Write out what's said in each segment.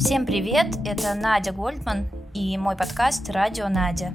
Всем привет, это Надя Гольдман и мой подкаст «Радио Надя».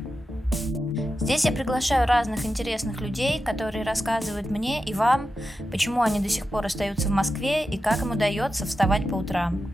Здесь я приглашаю разных интересных людей, которые рассказывают мне и вам, почему они до сих пор остаются в Москве и как им удается вставать по утрам.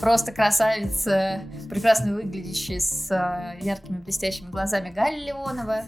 Просто красавица, прекрасно выглядящая с э, яркими блестящими глазами Галя Леонова.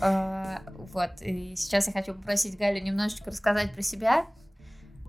Э, Вот, и сейчас я хочу попросить Галю немножечко рассказать про себя.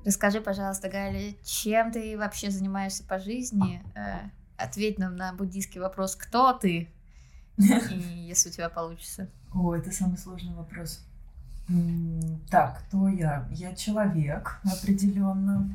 Расскажи, пожалуйста, Галя, чем ты вообще занимаешься по жизни? Э, Ответь нам на буддийский вопрос, кто ты? И если у тебя получится. О, это самый сложный вопрос. Так, кто я? Я человек, определенно.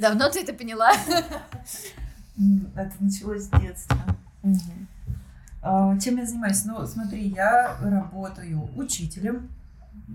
Давно ты это поняла? Это началось с детства. А, Чем я занимаюсь? Ну, смотри, я работаю учителем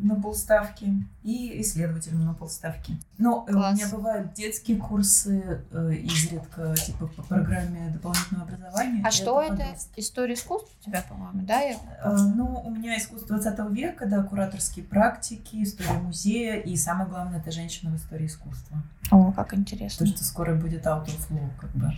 на полставки и исследователем на полставки. Но э, у Класс. меня бывают детские курсы э, изредка, типа по программе дополнительного образования. А что это? подросток. История искусства у тебя, по-моему, да? Я- Э, Ну, у меня искусство 20 века, да, кураторские практики, история музея, и самое главное, это женщина в истории искусства. О, как интересно. То, что скоро будет out of law, как бы.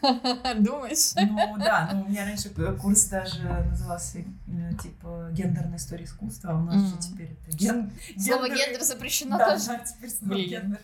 Думаешь? Ну, да, ну, у меня раньше курс даже назывался, э, типа, гендерная история искусства, а у нас же теперь ген- Слово гендер- гендер запрещено Да, тоже. да, теперь слово Блин. гендер.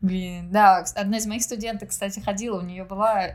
Блин, да, одна из моих студенток, кстати, ходила, у нее была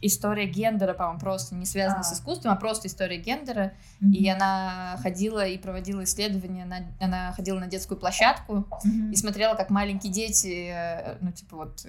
история гендера, по-моему, просто не связанная с А. искусством, а просто история гендера. Мгм. И она ходила и проводила исследования, на, она ходила на детскую площадку Мгм. и смотрела, как маленькие дети, э, ну, типа вот,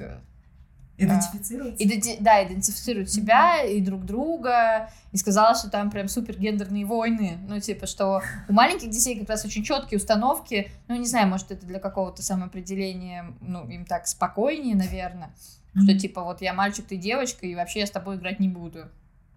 э, Идентифицироваться? иденти- да, идентифицируют себя и друг друга, и сказала, что там прям супер гендерные войны, ну, типа, что у маленьких детей как раз очень четкие установки, ну, не знаю, может, это для какого-то самоопределения, ну, им так спокойнее, наверное, что, Мгм. типа, вот я мальчик, ты девочка, и вообще я с тобой играть не буду.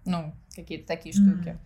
Ну, какие-то такие штуки.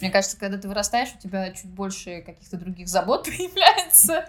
Мне кажется, когда ты вырастаешь, у тебя чуть больше каких-то других забот появляется.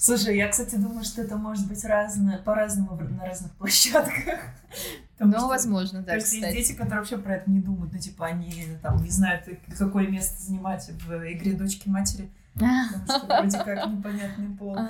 Слушай, я, кстати, думаю, что это может быть разное, по-разному на разных площадках. Потому Ну, что, возможно, да, кажется, есть кстати. дети, которые вообще про это не думают. Ну, типа, они там не знают, какое место занимать в игре дочки-матери. Потому что вроде как непонятный пол. А,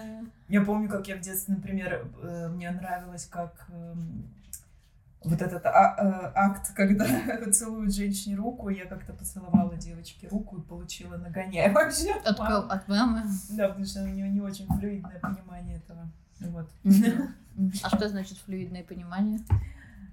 Я помню, как я в детстве, например, э, мне нравилось, как эм, вот этот а- э, акт, когда целуют женщине руку, я как-то поцеловала девочке руку и получила нагоняй вообще. от мамы. От мамы? Да, потому что у нее не очень флюидное понимание этого. Вот. А что значит флюидное понимание?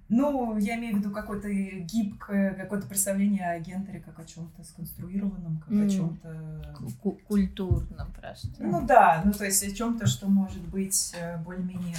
Ну, я имею в виду какое-то гибкое, какое-то представление о гендере как о чем-то сконструированном, как о Мгм. чем-то... Ку- Культурно просто. Ну да, ну то есть о чем-то, что может быть э, более-менее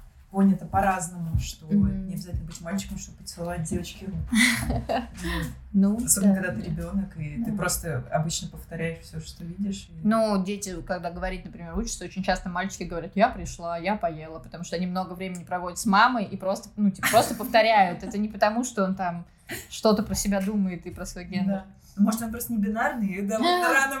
понято по-разному, что Мгм. не обязательно быть мальчиком, чтобы поцеловать девочки руку. Вот. Ну, Особенно, да. когда ты ребенок, и ты Да. просто обычно повторяешь все, что видишь. Ну, дети, когда говорить, например, учатся, очень часто мальчики говорят, я пришла, я поела, потому что они много времени проводят с мамой и просто, ну, типа, просто повторяют. Это не потому, что он там что-то про себя думает и про свой гендер. Да. Может, он просто не бинарный, и довольно рано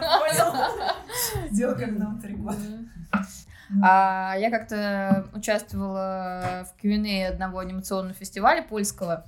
понял. Сделал, когда он три года. А я как-то участвовала в Q&A одного анимационного фестиваля польского,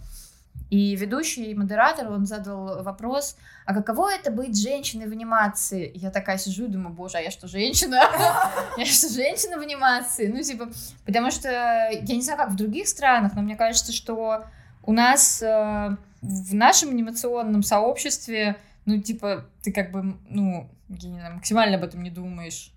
и ведущий, модератор, он задал вопрос, а каково это быть женщиной в анимации? И я такая сижу и думаю, боже, а я что, женщина? Я что, женщина в анимации? Ну, типа, потому что, я не знаю, как в других странах, но мне кажется, что у нас э, в нашем анимационном сообществе, ну, типа, ты как бы, ну, максимально об этом не думаешь.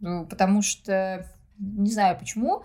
Ну, потому что, не знаю почему,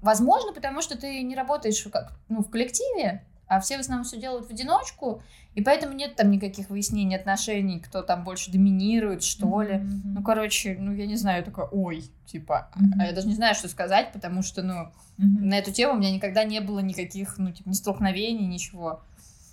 возможно, потому что ты не работаешь как, ну, в коллективе, а все в основном все делают в одиночку, и поэтому нет там никаких выяснений отношений, кто там больше доминирует, что ли. мгм. Ну, короче, ну, я не знаю, я такая, ой, типа, Мгм. а я даже не знаю, что сказать, потому что, ну, Мгм. на эту тему у меня никогда не было никаких, ну, типа, ни столкновений, ничего.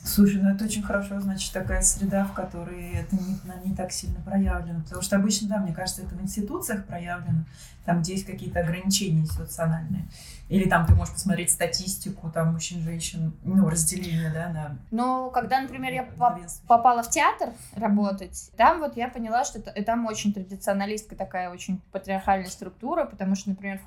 Слушай, ну это очень хорошо, значит, такая среда, в которой это не, не так сильно проявлено. Потому что обычно, да, мне кажется, это в институциях проявлено, там, где есть какие-то ограничения институциональные. Или там ты можешь посмотреть статистику, там, мужчин, женщин, ну, разделение, да, на... Но когда, например, я по- главенствующие. попала в театр работать, там вот я поняла, что это, там очень традиционалистская такая очень патриархальная структура, потому что, например, в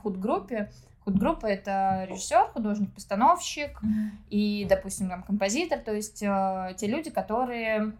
худ-группе Худ-группа — это режиссер, художник, постановщик и, допустим, там композитор, то есть э, те люди, которые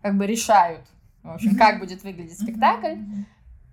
как бы решают, в общем, как будет выглядеть спектакль.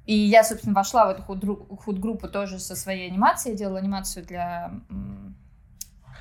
И я, собственно, вошла в эту худ-группу тоже со своей анимацией, я делала анимацию для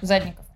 задников.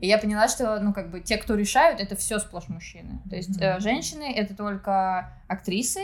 И я поняла, что, ну, как бы, те, кто решают, это все сплошь мужчины. То есть э, женщины — это только актрисы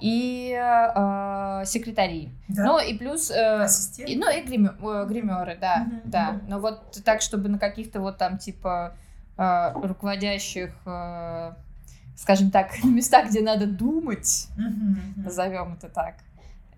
и э, секретари. Да? Ну, и плюс... э, Ассистент? и- ну, и гримё- э, гримеры, да, Мгм, да. Но вот так, чтобы на каких-то вот там, типа, э, руководящих, э, скажем так, местах, где надо думать, мгм. назовем это так.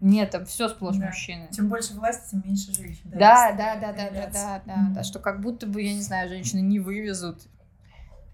Нет, там все сплошь Да. мужчины. Чем больше власти, тем меньше женщин. Да, да, такая да, да, да, корреляция. да, Мгм. да, что как будто бы, я не знаю, женщины не вывезут.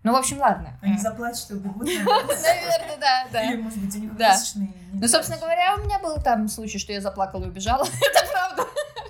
Ну, в общем, ладно. Они заплачут и убегут, наверное. Да, да. Или, может быть, у них месячные. Ну, собственно говоря, у меня был там случай, что я заплакала и убежала. Это правда.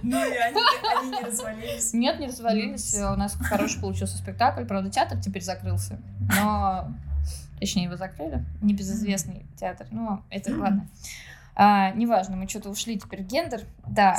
Ну, и они, они не развалились. Нет, не развалились. У нас хороший получился спектакль. Правда, театр теперь закрылся. Но... Точнее, его закрыли. Небезызвестный театр. Ну, это ладно. А, неважно, мы что-то ушли теперь в гендер. Да.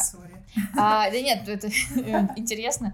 А, да нет, это интересно.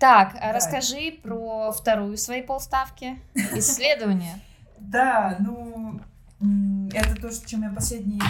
Так, а Да. расскажи про вторую свои полставки. Исследование. Да, ну, это то, чем я последние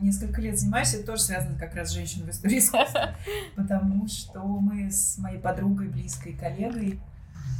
несколько лет занимаюсь, это тоже связано как раз с женщиной в истории искусства. Потому что мы с моей подругой, близкой коллегой,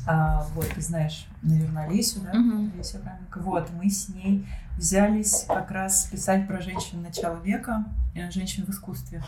а, вот, ты знаешь, наверное, Олесю, да? Мгм. Олеся Абраменко. Вот, мы с ней взялись как раз писать про женщин начала века, э, женщин в искусстве,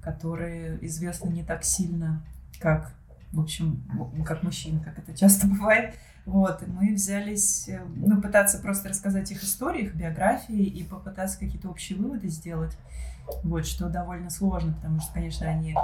которые известны не так сильно, как, в общем, как мужчин, как это часто бывает. Вот, и мы взялись, э, ну, пытаться просто рассказать их истории, их биографии и попытаться какие-то общие выводы сделать. Вот, что довольно сложно, потому что, конечно, они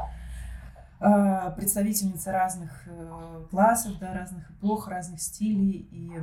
э, представительницы разных э, классов, да, разных эпох, разных стилей, и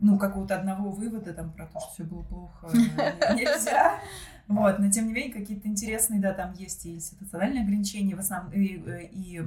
ну, какого-то одного вывода там про то, что все было плохо, э, нельзя. Вот, но тем не менее какие-то интересные, да, там есть и институциональные ограничения, в основном и, э, и,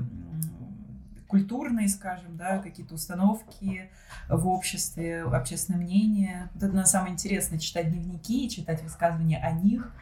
культурные, скажем, да, какие-то установки в обществе, общественное мнение. Вот это на самое интересное читать дневники, читать высказывания о них.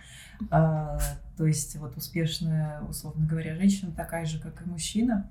А, то есть вот успешная, условно говоря, женщина такая же, как и мужчина,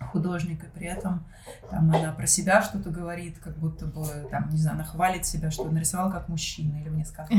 художник, и при этом там она про себя что-то говорит, как будто бы, там, не знаю, она хвалит себя, что нарисовала как мужчина, или мне сказала,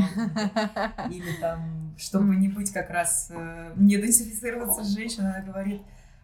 или там, чтобы не быть как раз, э, не идентифицироваться с женщиной, она говорит,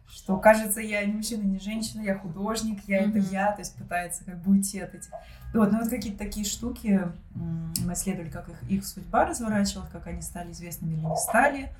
что кажется, я не мужчина, не женщина, я художник, я это я, то есть пытается как бы уйти от этих. Вот, ну вот какие-то такие штуки, мы исследовали, как их, их судьба разворачивалась, как они стали известными или не стали,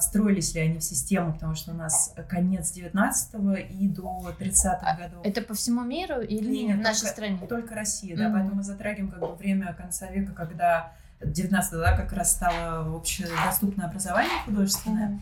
встроились ли они в систему, потому что у нас конец 19 и до 30-х А, годов. Это по всему миру или Не, не, в нашей только- стране? Только Россия, да, Мгм. поэтому мы затрагиваем как бы время конца века, когда 19 да, как раз стало общедоступное образование художественное.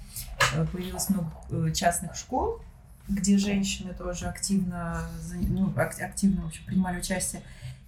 Э, появилось много э, частных школ, где женщины тоже активно, ну, ак- активно в общем, принимали участие.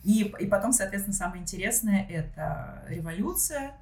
И, и потом, соответственно, самое интересное — это революция,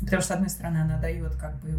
потому что, с одной стороны, она дает как бы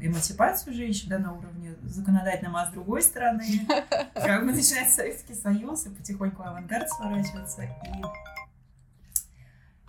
эмансипацию женщин да, на уровне законодательном, а с другой стороны, как бы начинается Советский Союз, и потихоньку авангард сворачивается. И...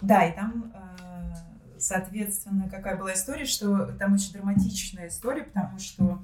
Да, и там, э, соответственно, какая была история, что там очень драматичная история, потому что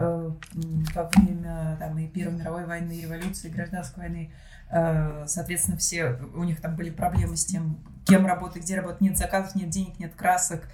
во время там, и Первой мировой войны, и революции, и гражданской войны, э, соответственно, все, у них там были проблемы с тем, кем работать, где работать, нет заказов, нет денег, нет красок,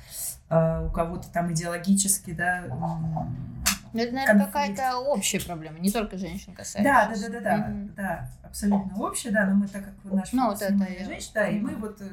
э, у кого-то там идеологически, да, м, Ну, Это, наверное, какая-то общая проблема, не только женщин касается. Да, да, да, да, да, Мгм. да, абсолютно общее, да, но мы так как наш Ну, вот это внимания я- женщин, да, и мы вот э,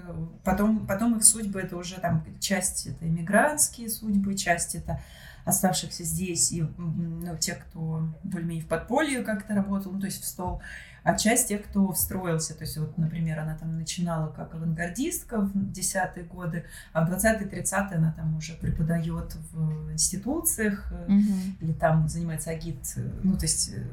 потом, потом их судьбы это уже там часть это иммигрантские судьбы, часть это оставшихся здесь и ну, те, кто более-менее в подполье как-то работал, ну, то есть в стол, а часть тех, кто встроился, то есть вот, например, она там начинала как авангардистка в десятые годы, а в 20-30-е она там уже преподает в институциях, Мгм. или там занимается агит, э, ну, то есть э,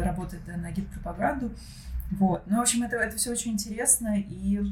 работает да, на агит-пропаганду. Вот. Ну, в общем, это, это все очень интересно, и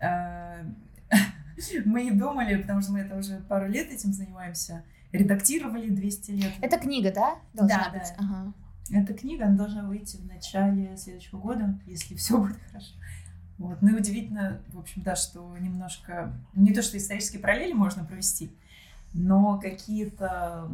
э, мы не думали, потому что мы это уже пару лет этим занимаемся, редактировали 200 лет. Это книга, да? Должна Да, быть? да. Ага. Эта книга, она должна выйти в начале следующего года, если все будет хорошо. Вот. Ну и удивительно, в общем, да, что немножко... Не то, что исторические параллели можно провести, но какие-то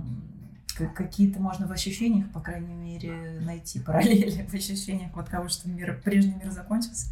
какие-то можно в ощущениях, по крайней мере, найти параллели в ощущениях вот того, что мир, прежний мир закончился,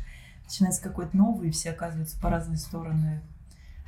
начинается какой-то новый, и все оказываются по разные стороны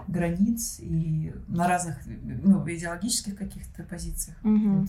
границ и на разных ну, идеологических каких-то позициях. Угу. Вот.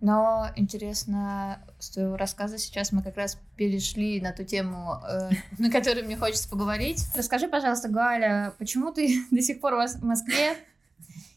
Но интересно, с твоего рассказа сейчас мы как раз перешли на ту тему, э, на которую мне хочется поговорить. Расскажи, пожалуйста, Галя, почему ты до сих пор в Москве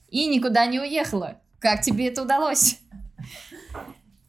и никуда не уехала? Как тебе это удалось?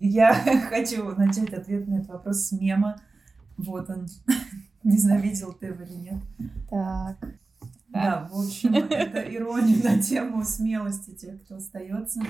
Я хочу начать ответ на этот вопрос с мема. Вот он. Не знаю, видел ты его или нет. Так. Да, в общем, это ирония на тему смелости тех, кто остается.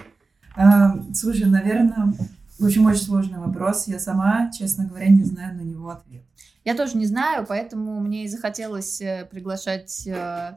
Слушай, наверное, в общем, очень сложный вопрос. Я сама, честно говоря, не знаю на него ответ. Я тоже не знаю, поэтому мне и захотелось э, приглашать э,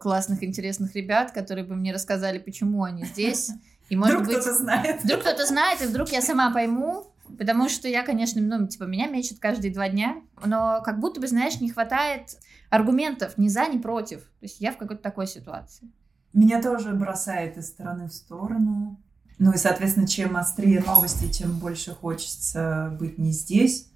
классных, интересных ребят, которые бы мне рассказали, почему они здесь. И, может вдруг быть, кто-то знает. Вдруг кто-то знает, и вдруг я сама пойму, потому что я, конечно, ну, типа, меня мечет каждые два дня, но как будто бы, знаешь, не хватает аргументов ни за, ни против. То есть я в какой-то такой ситуации. Меня тоже бросает из стороны в сторону. Ну и, соответственно, чем острее новости, чем больше хочется быть не здесь.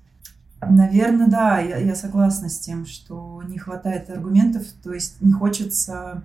Наверное, да, я, я согласна с тем, что не хватает аргументов, то есть не хочется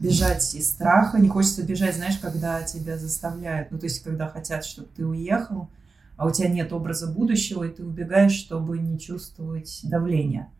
бежать из страха, не хочется бежать, знаешь, когда тебя заставляют, ну, то есть, когда хотят, чтобы ты уехал, а у тебя нет образа будущего, и ты убегаешь, чтобы не чувствовать давления.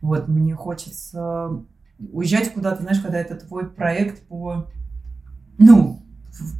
Вот, мне хочется уезжать куда-то, знаешь, когда это твой проект по, ну,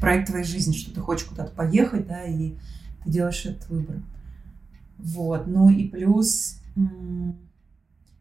проект твоей жизни, что ты хочешь куда-то поехать, да, и ты делаешь этот выбор. Вот, ну и плюс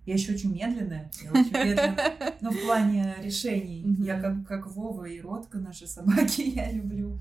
я еще очень медленная, я очень медленная, но в плане решений. Я как, как Вова и Ротка, наши собаки, я люблю.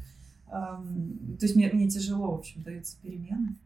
То есть мне, мне тяжело, в общем, даются перемены.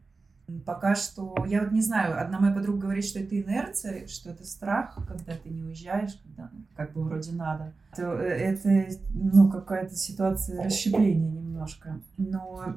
Пока что, я вот не знаю, одна моя подруга говорит, что это инерция, что это страх, когда ты не уезжаешь, когда как бы вроде надо. То э, это, ну, какая-то ситуация расщепления немножко. Но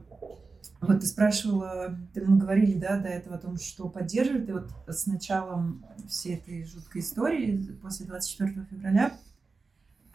вот ты спрашивала, ты, мы говорили, да, до этого о том, что поддерживает. И вот с началом всей этой жуткой истории, после 24 февраля,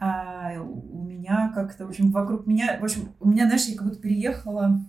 а у меня как-то, в общем, вокруг меня, в общем, у меня, знаешь, я как будто переехала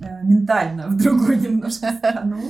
э, ментально в другую немножко страну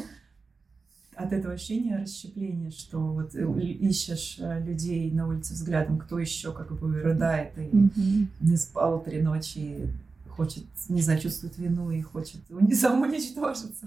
от этого ощущения расщепления, что вот ищешь э, людей на улице взглядом, кто еще как бы рыдает и mm-hmm. не спал три ночи, хочет, не знаю, чувствует вину и хочет самоуничтожиться.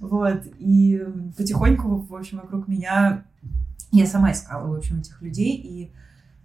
Вот. И потихоньку, в общем, вокруг меня я сама искала, в общем, этих людей. И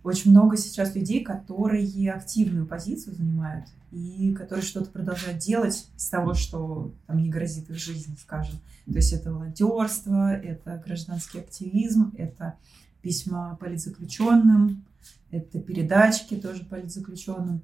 очень много сейчас людей, которые активную позицию занимают и которые что-то продолжают делать из того, что там не грозит их жизни, скажем. То есть это волонтерство, это гражданский активизм, это письма политзаключенным, это передачки тоже политзаключенным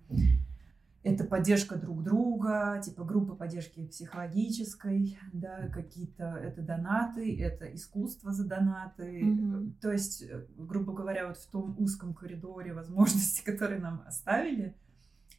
это поддержка друг друга, типа группа поддержки психологической, да, какие-то это донаты, это искусство за донаты. Mm-hmm. То есть, э, грубо говоря, вот в том узком коридоре возможностей, которые нам оставили,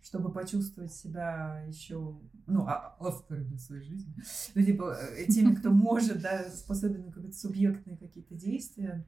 чтобы почувствовать себя еще, ну, а, авторами своей жизни, ну, типа, э, теми, кто может, да, способен на какие-то субъектные какие-то действия,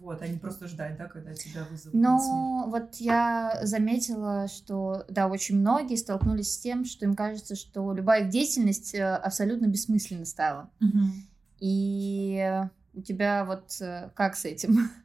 вот, а не просто ждать, да, когда тебя вызовут. Но вот я заметила, что, да, очень многие столкнулись с тем, что им кажется, что любая их деятельность э, абсолютно бессмысленна стала. Угу. И у тебя вот э, как с этим?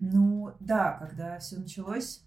Ну, да, когда все началось,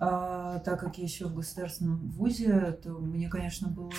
а, так как я еще в государственном вузе, то мне, конечно, было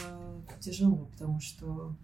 тяжело, потому что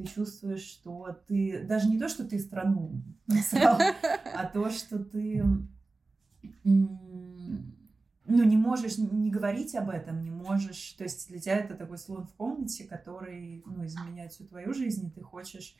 ты чувствуешь, что ты даже не то, что ты страну насрал, а то, что ты ну, не можешь не говорить об этом, не можешь, то есть для тебя это такой слон в комнате, который, ну, изменяет всю твою жизнь, и ты хочешь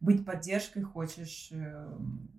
быть поддержкой, хочешь, эм,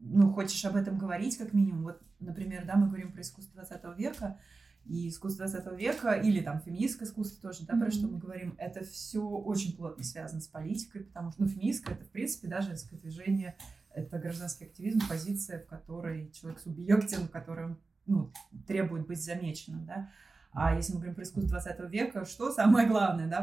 ну, хочешь об этом говорить как минимум. Вот, например, да, мы говорим про искусство 20 века, и искусство 20 века, или там феминистское искусство тоже, да, mm-hmm. про что мы говорим, это все очень плотно связано с политикой, потому что, ну, феминистское, это, в принципе, даже женское движение, это гражданский активизм, позиция, в которой человек субъектен, в котором, ну, требует быть замеченным, да. А если мы говорим про искусство 20 века, что самое главное, да,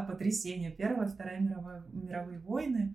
потрясение, Первая, Вторая мировая, мировые войны,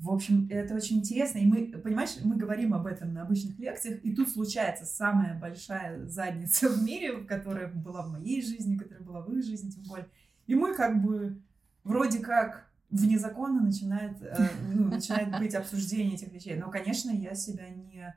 В общем, это очень интересно. И мы, понимаешь, мы говорим об этом на обычных лекциях, и тут случается самая большая задница в мире, которая была в моей жизни, которая была в их жизни, тем более. И мы как бы вроде как вне закона начинает, э, ну, начинает быть обсуждение этих вещей. Но, конечно, я себя не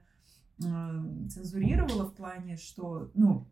э, цензурировала в плане, что, ну,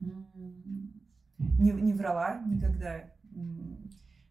не, не врала никогда.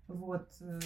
Вот. Э,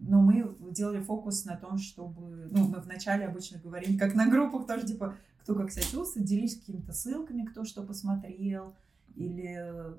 но мы делали фокус на том, чтобы... Ну, мы вначале обычно говорили, как на группах тоже, типа, кто как себя чувствует, делись какими-то ссылками, кто что посмотрел, или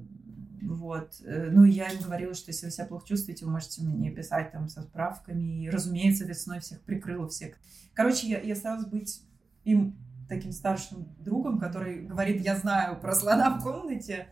вот. Э, ну, я им говорила, что если вы себя плохо чувствуете, вы можете мне писать там со справками. И, разумеется, весной всех прикрыла всех. Короче, я, я старалась быть им таким старшим другом, который говорит, я знаю про слона в комнате,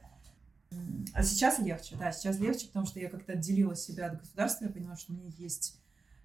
а сейчас легче, да, сейчас легче, потому что я как-то отделила себя от государства, я поняла, что у меня есть,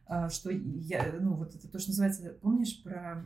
а, что я, ну, вот это то, что называется, помнишь, про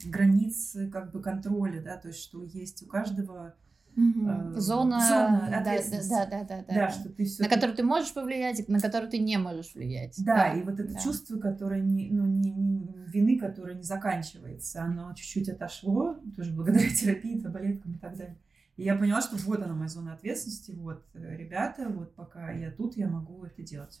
границы как бы контроля, да, то есть что есть у каждого Угу. Зона, Зона да, да, да, да, да, да, что ты все на которую ты можешь повлиять, на которую ты не можешь влиять. Да, да и вот это да. чувство, которое не, ну, не, не, вины, которое не заканчивается, оно чуть-чуть отошло, тоже благодаря терапии, таблеткам и так далее. И я поняла, что вот она моя зона ответственности, вот, э, ребята, вот пока я тут, я могу это делать.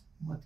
Вот.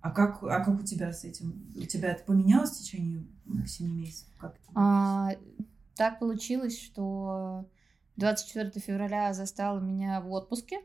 А как, а как у тебя с этим? У тебя это поменялось в течение 7 месяцев? Как а, так получилось, что 24 февраля застала меня в отпуске.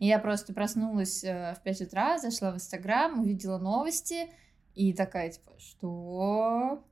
И я просто проснулась э, в 5 утра, зашла в Инстаграм, увидела новости и такая, типа, что?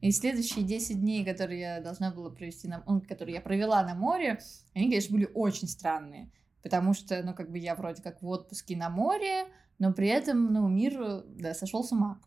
И следующие 10 дней, которые я должна была провести, на, которые я провела на море, они, конечно, были очень странные. Потому что, ну, как бы я вроде как в отпуске на море, но при этом, ну, мир, да, сошел с ума.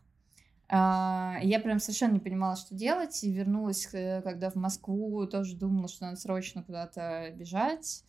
А, я прям совершенно не понимала, что делать, и вернулась, э, когда в Москву, тоже думала, что надо срочно куда-то бежать.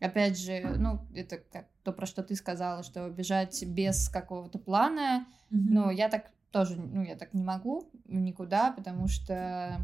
Опять же, ну, это как то, про что ты сказала, что бежать без какого-то плана, mm-hmm. ну, я так тоже, ну, я так не могу никуда, потому что,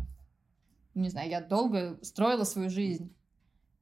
не знаю, я долго строила свою жизнь.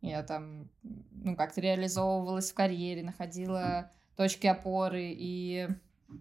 Я там, ну, как-то реализовывалась в карьере, находила точки опоры, и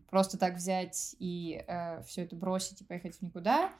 просто так взять и э, все это бросить и поехать в никуда,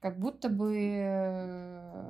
как будто бы, э,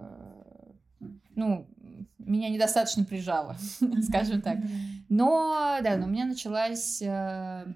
ну, меня недостаточно прижало, скажем так. Но, да, но у меня началась... Э,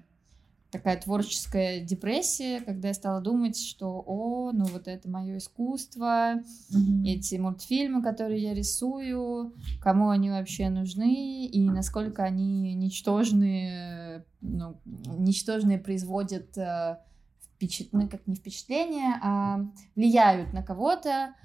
такая творческая депрессия, когда я стала думать, что, о, ну вот это мое искусство, mm-hmm. эти мультфильмы, которые я рисую, кому они вообще нужны и насколько они ничтожные, ну, ничтожные производят э, впечат... ну, как не впечатление, а влияют на кого-то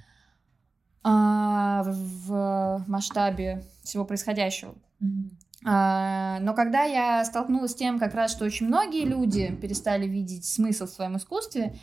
а, в масштабе всего происходящего. Mm-hmm. А, но когда я столкнулась с тем, как раз, что очень многие люди перестали видеть смысл в своем искусстве,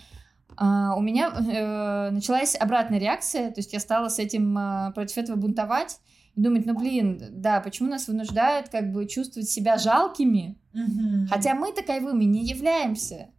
а, у меня э, началась обратная реакция, то есть я стала с этим а, против этого бунтовать и думать, ну блин, да, почему нас вынуждают как бы чувствовать себя жалкими, mm-hmm. хотя мы таковыми не являемся.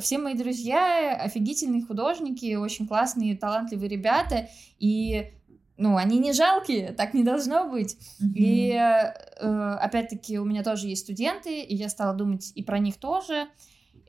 Все мои друзья офигительные художники, очень классные, талантливые ребята, и ну, они не жалкие, так не должно быть. Mm-hmm. И э, опять-таки у меня тоже есть студенты, и я стала думать и про них тоже.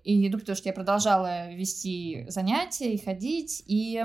И ну, потому что я продолжала вести занятия и ходить, и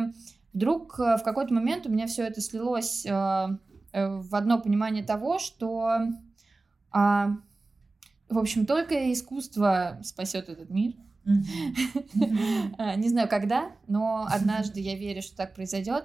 вдруг э, в какой-то момент у меня все это слилось э, в одно понимание того, что, э, в общем, только искусство спасет этот мир. Mm-hmm. Не знаю когда, но однажды я верю, что так произойдет.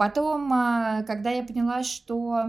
А, потом, а, когда я поняла, что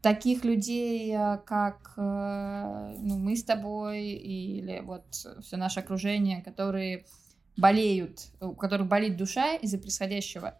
таких людей, а, как ну, мы с тобой или вот все наше окружение, которые болеют, у которых болит душа из-за происходящего,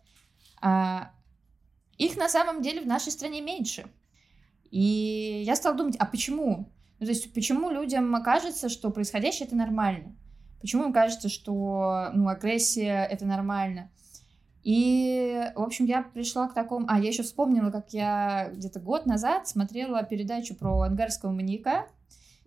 их на самом деле в нашей стране меньше. И я стала думать, а почему? Ну, то есть почему людям кажется, что происходящее это нормально? Почему им кажется, что ну, агрессия это нормально? И, в общем, я пришла к такому... А, я еще вспомнила, как я где-то год назад смотрела передачу про ангарского маньяка.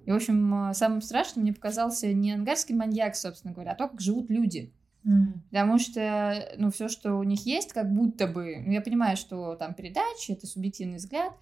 И, в общем, самым страшным мне показался не ангарский маньяк, собственно говоря, а то, как живут люди. Mm. Потому что, ну, все, что у них есть, как будто бы... Ну, я понимаю, что там передачи, это субъективный взгляд.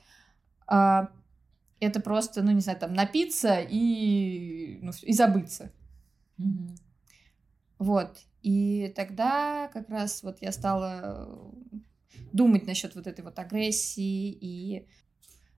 А, это просто, ну, не знаю, там, напиться и, ну, и забыться. Мгм. Вот. И тогда как раз вот я стала э, думать насчет вот этой вот агрессии и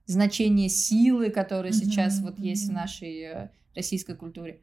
значения силы, которая сейчас Мгм, вот есть в нашей э, российской культуре.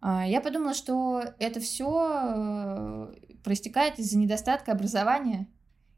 А, Я подумала, что это все проистекает из-за недостатка образования,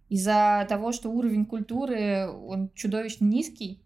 из-за того, что уровень культуры, он чудовищно низкий.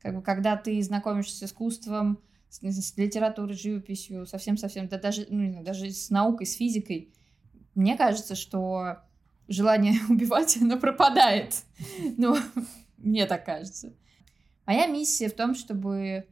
Как бы, когда ты знакомишься с искусством, с, с литературой, живописью, совсем-совсем, да даже, ну, даже с наукой, с физикой, мне кажется, что желание убивать, оно пропадает. Ну, мне так кажется. Моя миссия в том, чтобы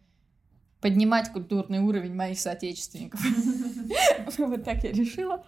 поднимать культурный уровень моих соотечественников. Вот так я решила.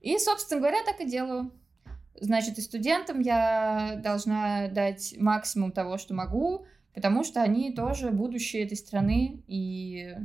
И, собственно говоря, так и делаю. Значит, и студентам я должна дать максимум того, что могу, потому что они тоже будущее этой страны, и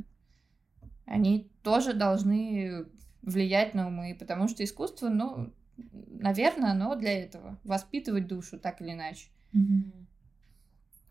они тоже должны влиять на умы, потому что искусство, ну, наверное, оно для этого. Воспитывать душу, так или иначе.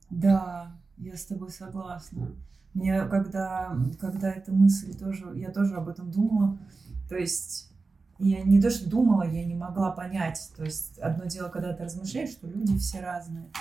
Да, я с тобой согласна. Мне когда, когда эта мысль тоже, я тоже об этом думала, то есть я не то, что думала, я не могла понять. То есть одно дело, когда ты размышляешь, что люди все разные,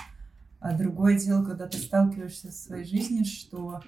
а другое дело, когда ты сталкиваешься со своей жизнью, что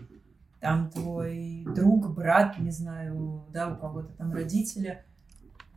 там твой друг, брат, не знаю, да, у кого-то там родители,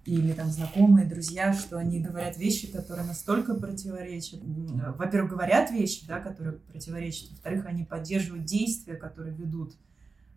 или там знакомые, друзья, что они говорят вещи, которые настолько противоречат. Во-первых, говорят вещи, да, которые противоречат. Во-вторых, они поддерживают действия, которые ведут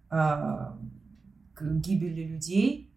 а, к гибели людей.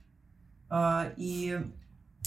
А, и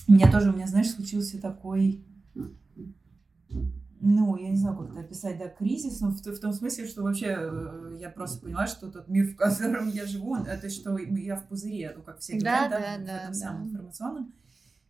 у меня тоже, у меня, знаешь, случился такой, ну, я не знаю, как это описать, да, кризис, но в, в том смысле, что вообще э, я просто поняла, что тот мир, в котором я живу, он- это что я в пузыре, ну, как все Да, говорят, да, в да, этом да. самом информационном.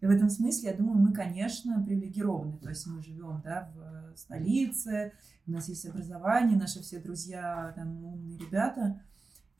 И в этом смысле, я думаю, мы, конечно, привилегированы. То есть мы живем, да, в столице, у нас есть образование, наши все друзья, там, умные ребята.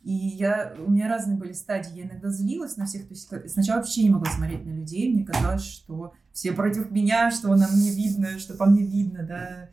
И я, у меня разные были стадии. Я иногда злилась на всех. То есть сначала вообще не могла смотреть на людей. Мне казалось, что все против меня, что на мне видно, что по мне видно, да,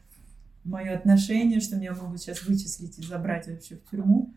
мое отношение, что меня могут сейчас вычислить и забрать вообще в тюрьму.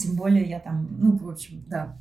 Тем более я там, ну, в общем, да,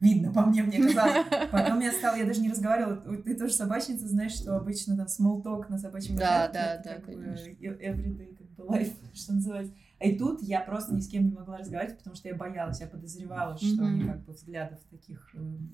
видно по мне, мне казалось. Потом я стала, я даже не разговаривала. Ты тоже собачница, знаешь, что обычно там talk на собачьем Да, да, да, конечно. e- everyday, как бы life, что называется. И тут я просто ни с кем не могла разговаривать, потому что я боялась, я подозревала, что они как бы взглядов таких, эм,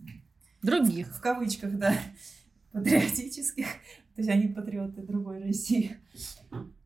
Других. в кавычках, да, патриотических. То есть они патриоты другой России.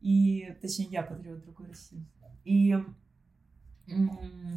И, точнее, я патриот другой России. И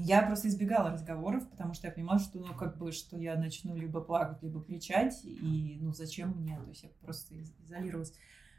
я просто избегала разговоров, потому что я понимала, что, ну, как бы, что я начну либо плакать, либо кричать, и, ну, зачем мне? То есть я просто из- изолировалась.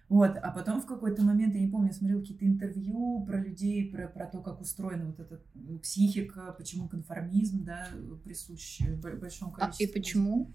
Вот, а потом в какой-то момент, я не помню, я смотрела какие-то интервью про людей, про, про то, как устроена вот эта психика, почему конформизм, да, присущ б- большому А, количеству. и почему?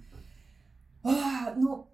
А, ну,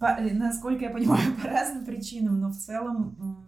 по- э, насколько я понимаю, по разным причинам, но в целом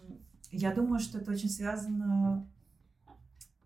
я думаю, что это очень связано...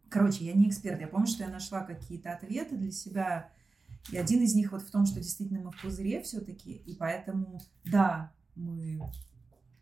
Короче, я не эксперт. Я помню, что я нашла какие-то ответы для себя. И один из них вот в том, что действительно мы в пузыре все-таки. И поэтому, да, мы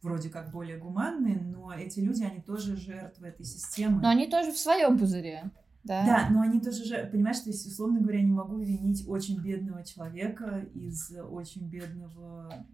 вроде как более гуманные, но эти люди, они тоже жертвы этой системы. Но они тоже в своем пузыре. Да. Да, но они тоже же, понимаешь, то есть, условно говоря, не могу винить очень бедного человека из очень бедного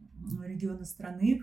региона страны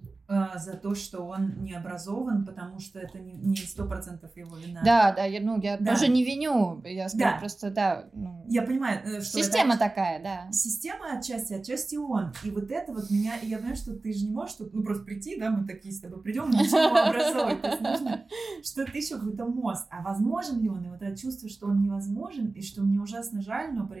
за то, что он не образован, потому что это не сто процентов его вина. Да, да, я, ну, я Да. тоже не виню. Я скажу Да. просто, да. ну, Я понимаю, э, что это- Система такая, да. Система отчасти, отчасти он. И вот это вот меня... и Я понимаю, что ты же не можешь ну, просто прийти, да, мы такие с тобой придем, начнем его образовывать. То есть нужно что-то еще, какой-то мост. А возможен ли он? И вот это чувство, что он невозможен, и что мне ужасно жаль, но при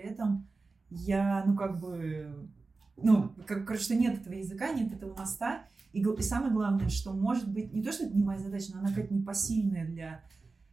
этом я, ну, как бы... Ну, как, короче, что нет этого языка, нет этого моста. И, и самое главное, что может быть... Не то, что это не моя задача, но она какая-то непосильная для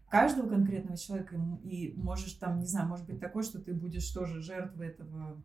каждого конкретного человека. И можешь там, не знаю, может быть такое, что ты будешь тоже жертвой этого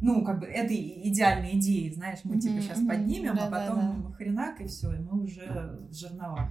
ну, как бы этой идеальной идеи, знаешь, мы типа Мгм, сейчас мгм. поднимем, а потом хренак, и все, и мы уже в жерновах.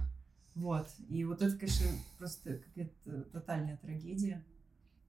Вот. И вот это, конечно, просто какая-то тотальная трагедия.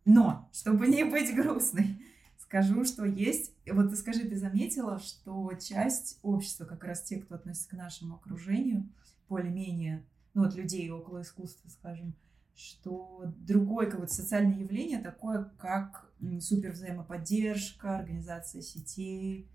Но, чтобы не быть грустной, скажу, что есть... Вот ты скажи, ты заметила, что часть общества, как раз те, кто относится к нашему окружению, более-менее, ну вот людей около искусства, скажем, что другое какое-то социальное явление, такое как супер взаимоподдержка, организация сетей,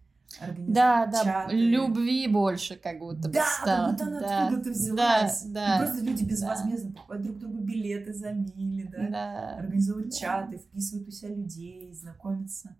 да, да, чаты. любви больше как будто да, стало. как будто она да, откуда-то взялась. Да, да. Просто люди безвозмездно да. покупают друг другу билеты за мили, да, да. организуют да. чаты, вписывают у себя людей, знакомятся.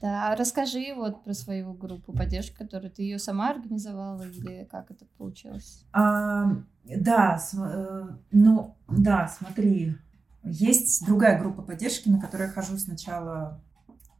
Да, расскажи вот про свою группу поддержки, которую ты ее сама организовала или как это получилось? А, да, э, ну да, смотри, есть другая группа поддержки, на которой я хожу сначала.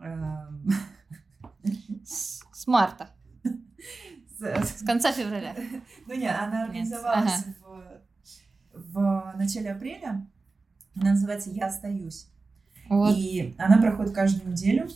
Э, с марта. С конца февраля. Ну нет, она организовалась в начале апреля. Она называется «Я остаюсь». И она проходит каждую неделю.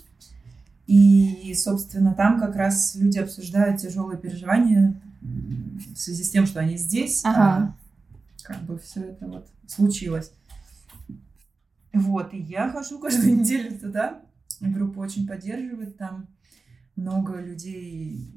И, собственно, там как раз люди обсуждают тяжелые переживания в связи с тем, что они здесь. Ага. А как бы все это вот случилось. Вот, и я хожу каждую неделю туда. Группа очень поддерживает там много людей,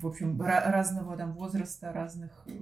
в общем, разного там возраста, разных э,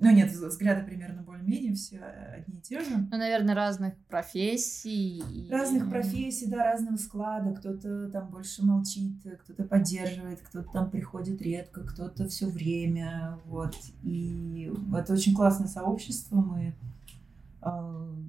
ну нет, взгляды примерно более-менее все одни и те же. Ну, наверное, разных профессий. Разных профессий, да, разного склада. Кто-то там больше молчит, кто-то поддерживает, кто-то там приходит редко, кто-то все время. Вот. И это очень классное сообщество. Мы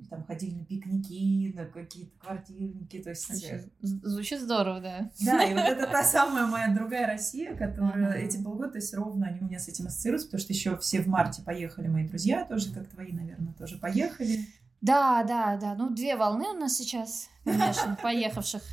там ходили на пикники, на какие-то квартирники, то есть... Э, звучит здорово, да. Да, и вот это та самая моя другая Россия, которая эти полгода, то есть ровно они у меня с этим ассоциируются, потому что еще все в марте поехали мои друзья, тоже как твои, наверное, тоже поехали. Да, да, да, ну две волны у нас сейчас, конечно, поехавших.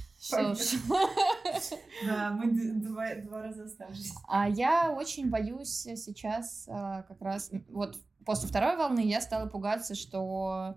Да, мы два, два раза оставшись. А я очень боюсь сейчас а, как раз, вот после второй волны я стала пугаться, что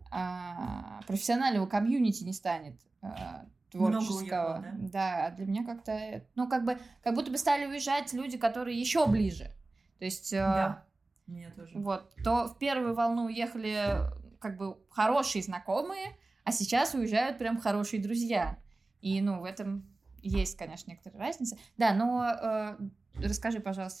а, профессионального комьюнити не станет а, творческого. Уехало, да? да, для меня как-то, ну, как бы, как будто бы стали уезжать люди, которые еще ближе. То есть, а, да, э, меня тоже. Вот, то в первую волну уехали как бы хорошие знакомые, а сейчас уезжают прям хорошие друзья. И, ну, в этом есть, конечно, некоторая разница. Да, но э, Расскажи, пожалуйста,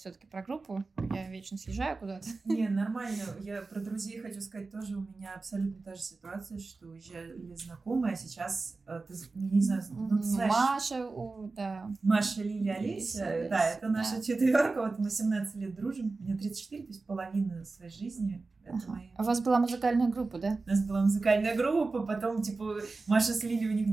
все-таки про группу. Я вечно съезжаю куда-то. Не, нормально. Я про друзей хочу сказать тоже. У меня абсолютно та же ситуация, что уезжали знакомые, а сейчас э, ты, не знаю, ну, ты знаешь... Маша, о, да. Маша, Лилия, Олеся. Олеся да, это наша да. четверка. Вот мы 17 лет дружим. Мне 34, то есть половина своей жизни. Это ага. мои... А у вас была музыкальная группа, да? У нас была музыкальная группа, потом, типа, Маша с Лилией, у них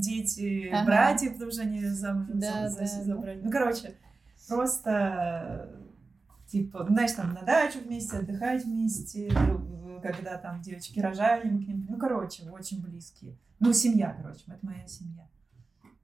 дети, ага. братья, потому что они замужем да, за, да, забрали. Да. Ну, короче, просто типа, знаешь, там на дачу вместе, отдыхать вместе, когда там девочки рожали, мы к ним, ну, короче, очень близкие. Ну, семья, короче, это моя семья.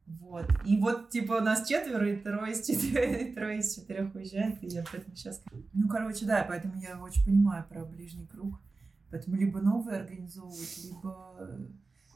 Вот. И вот, типа, у нас четверо, и трое из четырех, и трое из четырех уезжает, и я поэтому сейчас... Ну, короче, да, поэтому я очень понимаю про ближний круг. Поэтому либо новые организовывать, либо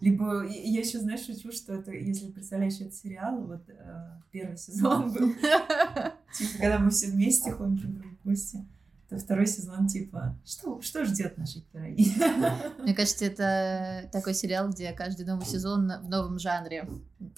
либо я еще, знаешь, шучу, что это, если представляешь этот сериал, вот э, первый сезон был, типа, когда мы все вместе ходим друг другу в гости, то второй сезон, типа, что, что ждет наших героинь? Мне кажется, это такой сериал, где каждый новый сезон в новом жанре,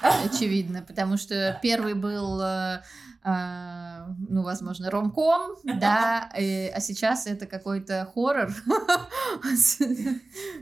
очевидно, потому что первый был э, а, ну, возможно, ромком, да, а сейчас это какой-то хоррор,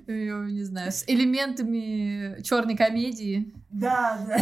не знаю, с элементами черной комедии. Да, да.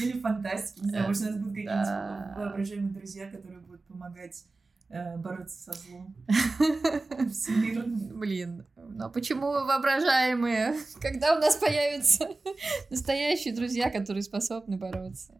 Или фантастики, не знаю, может, у нас будут какие-нибудь воображаемые друзья, которые будут помогать э, бороться со злом. Блин, ну а почему воображаемые? Когда у нас появятся настоящие друзья, которые способны бороться?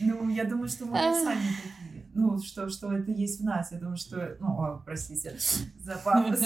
Ну, я думаю, что мы сами такие. Ну, что, что это есть в нас. Я думаю, что... Ну, о, простите за пафос.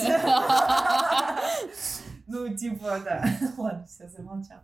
Ну, типа, да. Ладно, все, замолчал.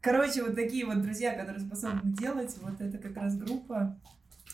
Короче, вот такие вот друзья, которые способны делать, вот это как раз группа.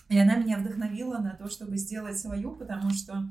И она меня вдохновила на то, чтобы сделать свою, потому что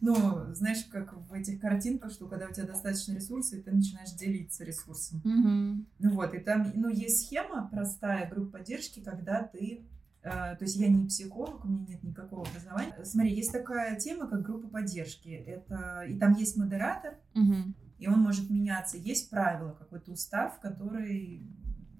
ну, знаешь, как в этих картинках, что когда у тебя достаточно ресурсов, и ты начинаешь делиться ресурсом. Mm-hmm. Ну вот, и там, ну, есть схема простая группа поддержки, когда ты э, то есть я не психолог, у меня нет никакого образования. Смотри, есть такая тема, как группа поддержки. Это и там есть модератор, угу. и он может меняться. Есть правила, какой-то устав, который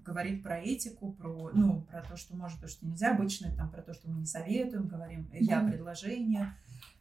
говорит про этику, про, ну, про то, что может, то, что нельзя. Обычно там про то, что мы не советуем, говорим «я предложение»,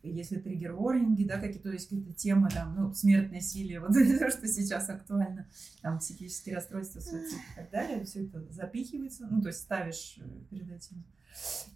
если триггер-ворнинги, да, какие-то, то есть какие-то темы, там, ну, смерть, насилие, вот то, что сейчас актуально, там, психические расстройства, суицид и так далее, все это запихивается, ну, то есть ставишь э, перед этим.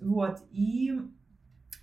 Вот, и,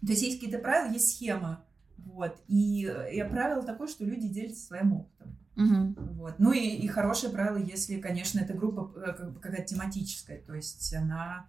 то есть есть какие-то правила, есть схема, вот, и, и правило такое, что люди делятся своим опытом. Угу. Вот. Ну и, и хорошее правило, если, конечно, эта группа э, какая-то тематическая, то есть она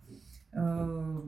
э,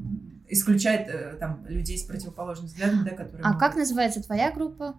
исключает э, там людей с противоположным взглядом, да, которые. А могут... как называется твоя группа?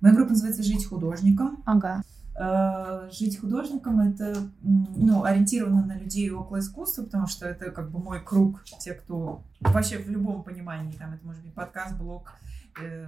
Моя группа называется "Жить художником". Ага. Э, жить художником это ну ориентировано на людей около искусства, потому что это как бы мой круг, те, кто вообще в любом понимании, там это может быть подкаст, блог, э,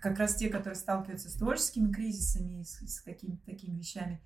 как раз те, которые сталкиваются с творческими кризисами, с, с какими-то такими вещами.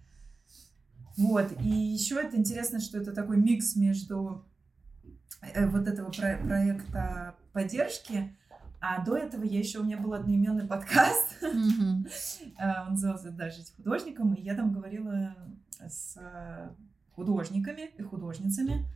Вот. И еще это интересно, что это такой микс между э, вот этого про- проекта поддержки, а до этого я еще у меня был одноименный подкаст. Mm-hmm. Он назывался «Да, жить художником», и я там говорила с художниками и художницами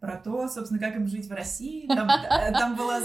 про то, собственно, как им жить в России. Там, э, там было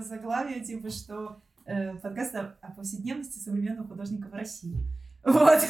заглавие, типа, что э, подкаст о, о повседневности современного художника в России. Вот.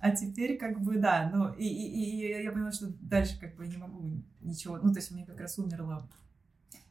А теперь как бы, да, ну, и, и, и я поняла, что дальше как бы не могу ничего, ну, то есть у меня как раз умерло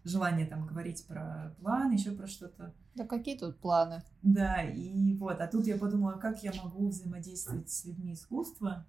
желание там говорить про планы, еще про что-то. Да какие тут планы? Да, и вот, а тут я подумала, как я могу взаимодействовать с людьми искусства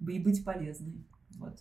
и быть полезной, вот.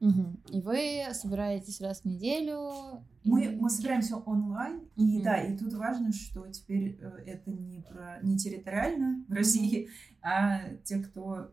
Угу. И вы собираетесь раз в неделю? Мы, и... мы собираемся онлайн, угу. и да, и тут важно, что теперь э, это не про не территориально в России, а те, кто,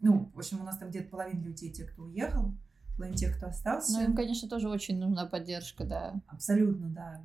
ну, в общем, у нас там где-то половина людей, те, кто уехал, половина тех, кто остался. Ну, им, конечно, тоже очень нужна поддержка, да. Абсолютно, да.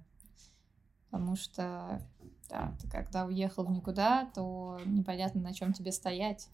Потому что, да, ты когда уехал в никуда, то непонятно, на чем тебе стоять.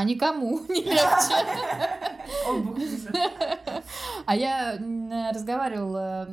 А никому не легче. А я разговаривала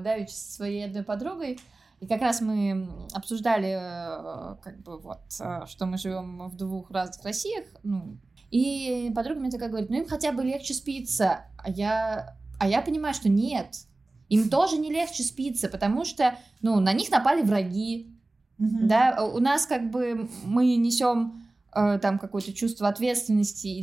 давеча со своей одной подругой, и как раз мы обсуждали, э, как бы вот, э, что мы живем в двух разных Россиях, ну, и подруга мне такая говорит, ну им хотя бы легче спится, а я, а я понимаю, что нет, им тоже не легче спится, потому что, ну, на них напали враги, mm-hmm. да, у нас как бы мы несем там какое-то чувство ответственности и,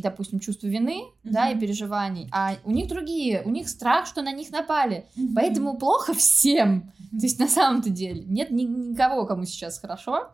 допустим, чувство вины, mm-hmm. да, и переживаний, а у них другие, у них страх, что на них напали, mm-hmm. поэтому плохо всем, mm-hmm. то есть на самом-то деле нет ни- никого, кому сейчас хорошо.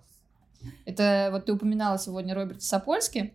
Это вот ты упоминала сегодня Роберта Сапольски,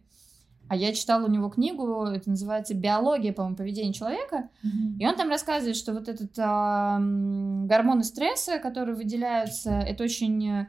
а я читала у него книгу, это называется «Биология, по-моему, поведения человека», mm-hmm. и он там рассказывает, что вот этот а, гормоны стресса, которые выделяются, это очень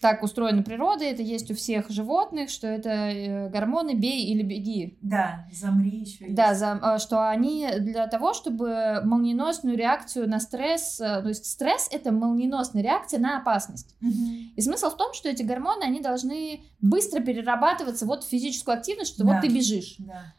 так устроена природа, это есть у всех животных, что это э, гормоны бей или беги. Да, замри еще. Да, за, а, что они для того, чтобы молниеносную реакцию на стресс, э, то есть стресс это молниеносная реакция на опасность. Угу. И смысл в том, что эти гормоны, они должны быстро перерабатываться вот в физическую активность, что да. вот ты бежишь. Да.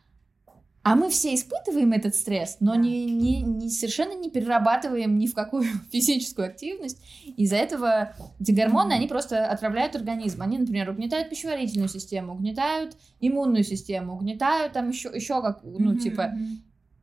А мы все испытываем этот стресс, но не, не, не, совершенно не перерабатываем ни в какую физическую активность. Из-за этого эти гормоны, они просто отравляют организм. Они, например, угнетают пищеварительную систему, угнетают иммунную систему, угнетают там еще, еще как, ну, типа,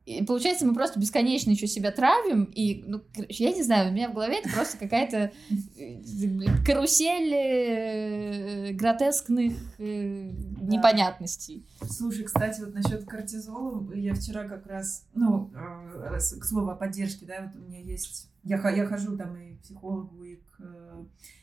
и получается, мы просто бесконечно еще себя травим, и, ну, я не знаю, у меня в голове это просто какая-то э, карусель э, гротескных э, непонятностей. Слушай, кстати, вот насчет кортизола, я вчера как раз, ну, к слову о поддержке, да, вот у меня есть, я, я хожу там и к психологу, и к,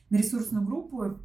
на ресурсную группу,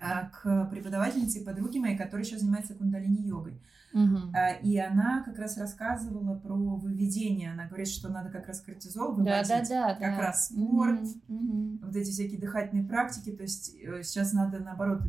а, к преподавательнице и подруге моей, которая сейчас занимается кундалини-йогой. Угу. И она как раз рассказывала про выведение. Она говорит, что надо как раз кортизол выводить. Да, да, да. Как да. раз спорт, угу. вот эти всякие дыхательные практики. То есть э, сейчас надо, наоборот,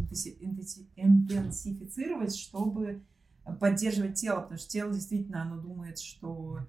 интенсифицировать, чтобы поддерживать тело, потому что тело действительно, оно думает, что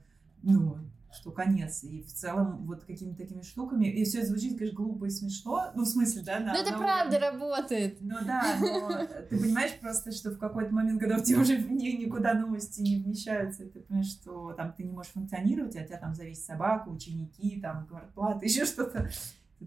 ну, что конец. И в целом вот какими-то такими штуками. И все это звучит, конечно, глупо и смешно. Ну, в смысле, да? Да, ну, это правда работает. Ну да, но ты понимаешь просто, что в какой-то момент, когда у тебя уже никуда новости не вмещаются, ты понимаешь, что там ты не можешь функционировать, а у тебя там зависит собака, ученики, там, квартплата, еще что-то.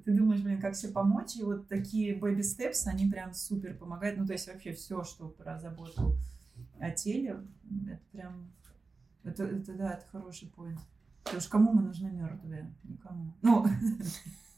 Ты думаешь, блин, как все помочь? И вот такие baby steps, они прям супер помогают. Ну, то есть вообще все, что про заботу о теле, это прям, это, это да, это хороший поинт. Потому что кому мы нужны мертвые? Никому. Ну,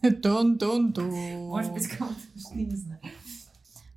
Тон-тон-тон. может быть, кому-то нужны, не знаю.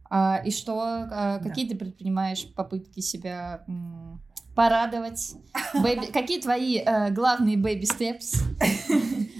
А, и что, а, какие ты предпринимаешь попытки себя м, порадовать? Baby- какие твои э, главные baby steps?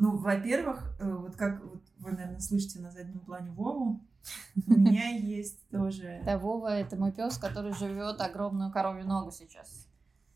Ну, во-первых, э, вот как вот вы, наверное, слышите на заднем плане Вову, у меня есть тоже... Да, Вова, это мой пес, который живет огромную коровью ногу сейчас.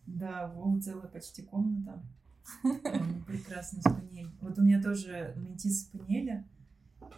Да, у Вовы целая почти комната. Он Прекрасный спаниель. Вот у меня тоже метис спаниеля.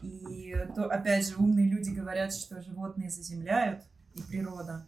И то, опять же, умные люди говорят, что животные заземляют и природа.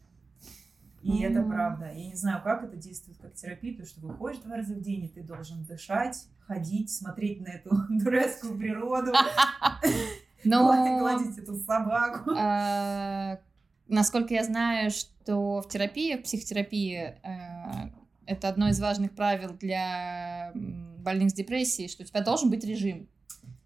И это Мгм. правда. Я не знаю, как это действует как терапия, потому что выходишь два раза в день, и ты должен дышать, ходить, смотреть на эту дурацкую природу, Но, гладить эту собаку. а, насколько я знаю, что в терапии, в психотерапии, э, это одно из важных правил для больных с депрессией, что у тебя должен быть режим.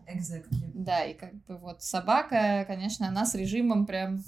Exactly. Да, и как бы вот собака, конечно, она с режимом прям...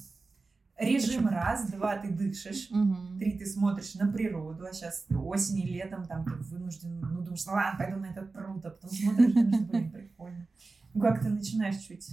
Режим раз, два, ты дышишь. Мгм. Три, ты смотришь на природу, а сейчас осенью, летом, там, ты вынужден, ну, думаешь, ну ладно, пойду на этот пруд, а потом смотришь, думаешь, блин, прикольно. Ну, как ты начинаешь чуть.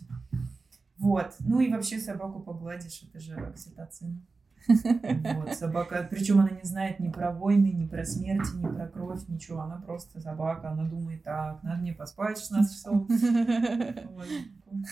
Вот. Ну, и вообще собаку погладишь, это же окситоцин. Вот, собака, причем она не знает ни про войны, ни про смерти, ни про кровь, ничего. Она просто собака, она думает, так, надо мне поспать 16 часов. Вот.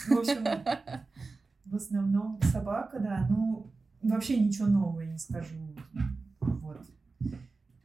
В общем, в основном собака, да, ну, вообще ничего нового я не скажу. Вот.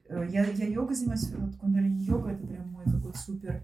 Э, Я, я йогой занимаюсь, вот кундалини йога, это прям мой какой-то супер,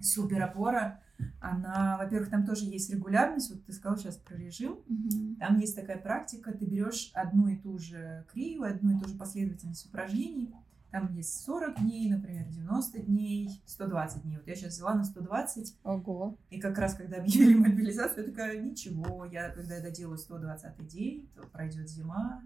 супер опора. Она, во-первых, там тоже есть регулярность, вот ты сказал сейчас про режим, Мгм. там есть такая практика, ты берешь одну и ту же крию, одну и ту же последовательность упражнений. Там есть 40 дней, например, 90 дней, 120 дней. Вот я сейчас взяла на 120, Ого. и как раз, когда объявили мобилизацию, я такая, ничего, я когда я доделаю 120 день, то пройдет зима.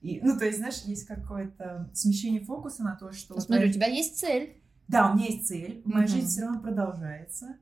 И, ну, то есть, знаешь, есть какое-то смещение фокуса на то, что... Ну, смотри, у тебя есть цель. Да, у меня есть цель, моя Мгм. жизнь все равно продолжается.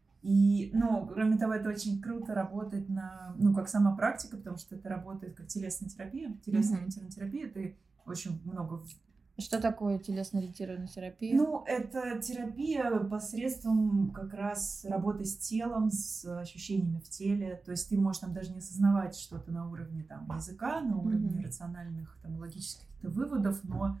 И, ну, кроме того, это очень круто работать на, ну, как сама практика, потому что это работает как телесная терапия, телесная ориентированная терапия, ты очень много... в- Что такое телесно-ориентированная терапия? Ну, это терапия посредством как раз работы с телом, с ощущениями в теле, то есть ты можешь там даже не осознавать что-то на уровне там языка, на уровне Мгм. рациональных, там, логических выводов, но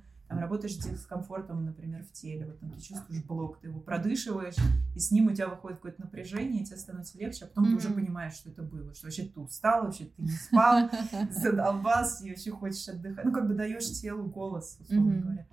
там работаешь с дискомфортом, например, в теле, вот там ты чувствуешь блок, ты его продышиваешь, и с ним у тебя выходит какое-то напряжение, и тебе становится легче, а потом ты уже понимаешь, что это было, что вообще ты устал, вообще ты не спал, задолбался, и вообще хочешь отдыхать. Ну, как бы даешь телу голос, условно Мгм. говоря.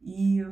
И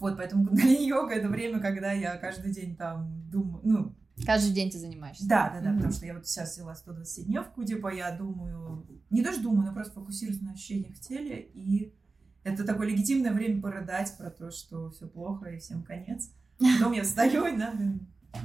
вот, поэтому кундалини-йога — это время, когда я каждый день там думаю, ну, Каждый день ты занимаешься. да, да, да, Мгм. потому что я вот сейчас взяла 120-дневку, типа я думаю, не даже думаю, но просто фокусируюсь на ощущениях в теле, и это такое легитимное время порыдать про то, что все плохо и всем конец. Потом я встаю и надо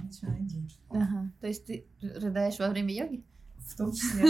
начинать день. Ага. То есть ты рыдаешь во время йоги? В том числе.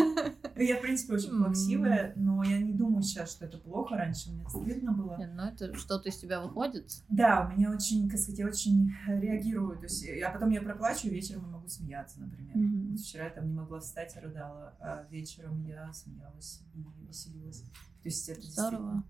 Я, в принципе, очень плаксивая, но я не думаю сейчас, что это плохо. Раньше мне стыдно было. Ну, это что-то из тебя выходит. Да, у меня очень, как сказать, я очень реагирую. То есть, а потом я проплачу, вечером я могу смеяться, например. Вот вчера я там не могла встать и рыдала, а вечером я смеялась и веселилась. То есть это Здорово. действительно...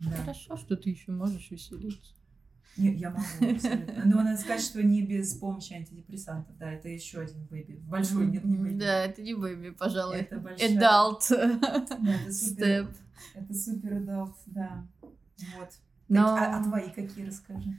Да. Хорошо, что ты еще можешь веселиться. Не, я могу абсолютно. Но надо сказать, что не без помощи антидепрессантов. Да, это еще один бэби. Большой, нет, не бэби. Да, это не бэби, пожалуй. Это большая... Adult Да, это супер, step. это супер adult, да. Вот. Но- А, а твои какие, расскажи?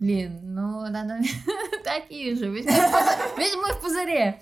Блин, ну, надо такие же. Ведь мы в пузыре.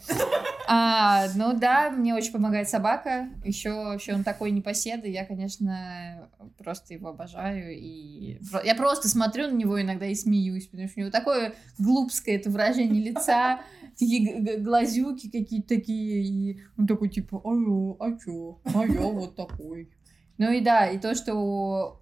А, ну да, мне очень помогает собака. Еще вообще он такой непоседа. Я, конечно, просто его обожаю. И я просто смотрю на него иногда и смеюсь, потому что у него такое глупское это выражение лица, такие глазюки какие-то такие. И он такой типа, алло, а чё? А я вот такой. Ну и да, и то, что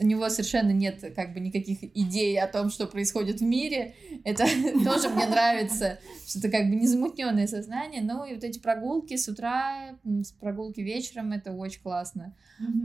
у него совершенно нет как бы никаких идей о том, что происходит в мире. Это тоже мне нравится, что это как бы незамутненное сознание. Ну и вот эти прогулки с утра, прогулки вечером, это очень классно.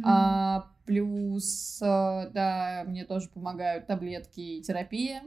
А, плюс, э, да, мне тоже помогают таблетки и терапия.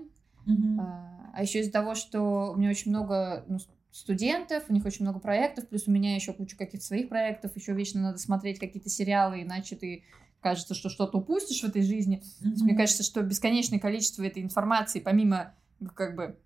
А, а еще из-за того, что у меня очень много, ну, студентов, у них очень много проектов, плюс у меня еще куча каких-то своих проектов, еще вечно надо смотреть какие-то сериалы, иначе ты кажется, что что-то упустишь в этой жизни. Mm-hmm. Мне кажется, что бесконечное количество этой информации, помимо как бы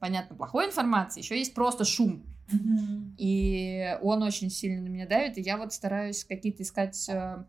понятно плохой информации, еще есть просто шум. Mm-hmm. И он очень сильно на меня давит, и я вот стараюсь какие-то искать э,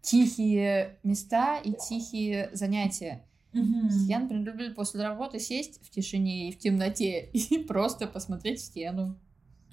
тихие места и тихие занятия. Mm-hmm. Я, например, люблю после работы сесть в тишине и в темноте и просто посмотреть в стену.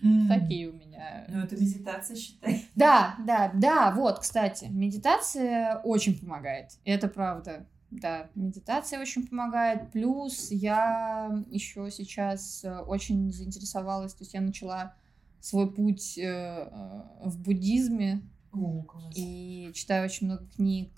Mm. Такие у меня. Ну, это медитация, считай. Да, да, да, вот, кстати, медитация очень помогает. Это правда. Да, медитация очень помогает. Плюс я еще сейчас э, очень заинтересовалась, то есть я начала свой путь э, э, в буддизме. О, класс. И читаю очень много книг,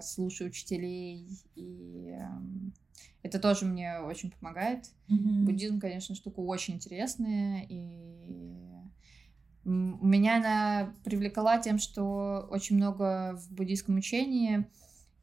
слушаю учителей, и эм, это тоже мне очень помогает. Mm-hmm. Буддизм, конечно, штука очень интересная, и меня она привлекла тем, что очень много в буддийском учении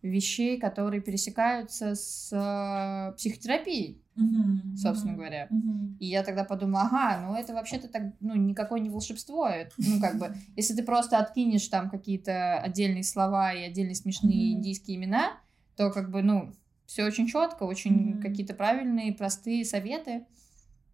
вещей, которые пересекаются с э, психотерапией, uh-huh, собственно uh-huh, говоря. Uh-huh. И я тогда подумала, ага, ну это вообще-то так, ну никакое не волшебство, ну как бы, если ты просто откинешь там какие-то отдельные слова и отдельные смешные uh-huh. индийские имена, то как бы, ну все очень четко, очень mm-hmm. какие-то правильные, простые советы.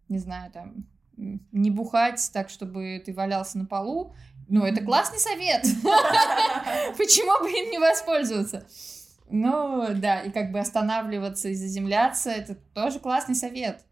Не знаю, там, не бухать так, чтобы ты валялся на полу. Ну, это классный совет. Почему бы им не воспользоваться? Ну, да, и как бы останавливаться и заземляться, это тоже классный совет.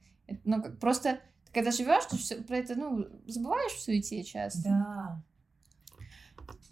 Ну, просто когда живешь, ты все про это, ну, забываешь в суете часто. Да.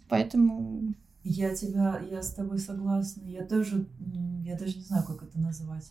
Поэтому я тебя, я с тобой согласна. Я тоже, я даже не знаю, как это назвать.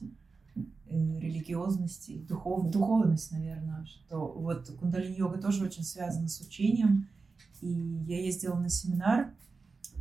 Э, религиозности, духов, духовность, наверное. Что вот кундалини-йога тоже очень связана с учением. И я ездила на семинар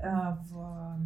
э, в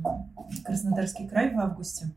Краснодарский край в августе.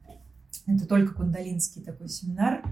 Это только кундалинский такой семинар.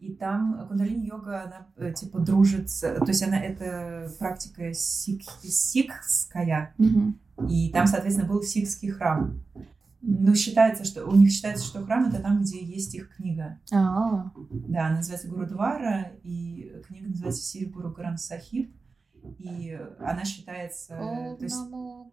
И там кундалини-йога, она э, типа дружит, то есть она это практика сик, сикхская, mm-hmm. И там, соответственно, был сикхский храм. Ну, считается, что у них считается, что храм это там, где есть их книга. А-а-а. Да, она называется Гурудвара, и книга называется Сири Гуру Гран Сахиб и она считается... О, то есть... намо,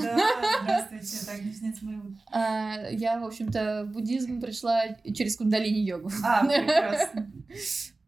Да, здравствуйте, так не снять мою... А, я, в общем-то, в буддизм пришла через кундалини-йогу. А, прекрасно.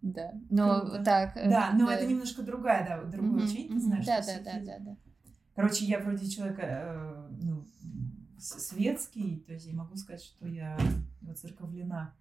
Да, но Круто. так... Э, да, но да. это немножко другая, да, другое учение, ты знаешь. Да, да, да, да, да. Короче, я вроде человека, э, ну, светский, то есть я могу сказать, что я воцерковлена,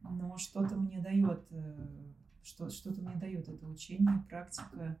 но что-то мне дает э, что, что-то мне дает это учение, практика.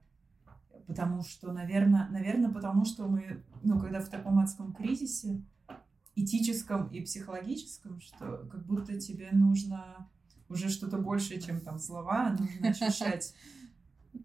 Потому что, наверное, наверное, потому что мы, ну, когда в таком адском кризисе, этическом и психологическом, что как будто тебе нужно уже что-то большее, чем там слова, нужно ощущать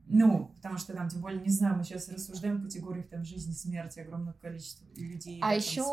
ну, потому что там, тем более, не знаю, мы сейчас рассуждаем в категориях там жизни, смерти, огромного количества людей. А еще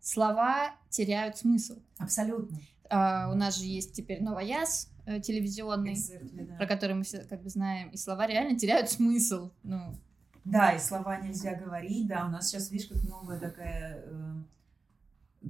слова теряют смысл. Абсолютно. А, у нас же есть теперь новояз, Э, телевизионный, exactly, да. про который мы все как бы знаем, и слова реально теряют смысл. Ну. Да, и слова нельзя говорить, да, у нас сейчас, видишь, как новая такая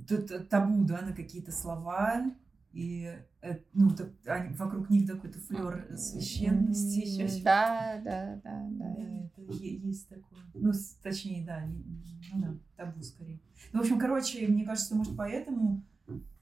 э, табу, да, на какие-то слова, и э, ну, так, они, вокруг них такой-то флер священности еще. Да, да, да, да. Да, это есть такое. Ну, точнее, да, ну да, табу скорее. Ну, в общем, короче, мне кажется, может, поэтому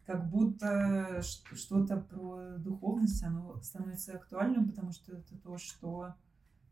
как будто что-то про духовность, оно становится актуальным, потому что это то, что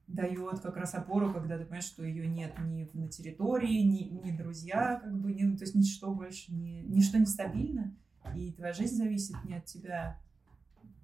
дает как раз опору, когда ты понимаешь, что ее нет ни на территории, ни, ни друзья, как бы, ни, то есть ничто больше не, ничто не стабильно, и твоя жизнь зависит не от тебя,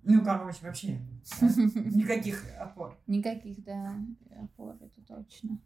ну, короче, вообще никаких опор. Никаких, да, опор, это точно.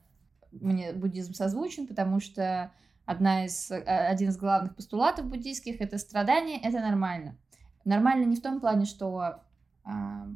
Мне буддизм созвучен, потому что одна из, э, один из главных постулатов буддийских — это страдание — это нормально. Нормально не в том плане, что, а,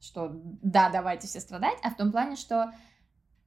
что да, давайте все страдать, а в том плане, что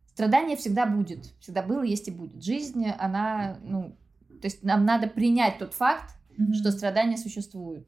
страдание всегда будет, всегда было, есть и будет. Жизнь, она, ну, то есть нам надо принять тот факт, mm-hmm. что страдания существуют.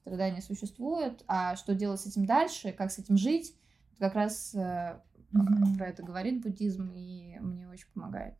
Страдания существуют, а что делать с этим дальше, как с этим жить, как раз mm-hmm. про это говорит буддизм, и мне очень помогает.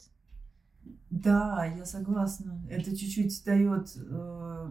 Да, я согласна. Это чуть-чуть дает э,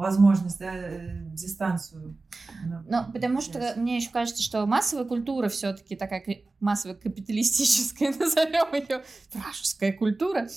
возможность, да, э, дистанцию. Ну, потому что мне еще кажется, что массовая культура все-таки такая массовая капиталистическая, назовем ее вражеская культура,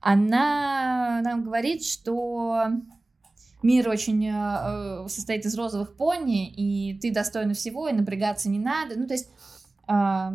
она нам говорит, что мир очень э, состоит из розовых пони, и ты достойна всего, и напрягаться не надо. Ну, то есть, э,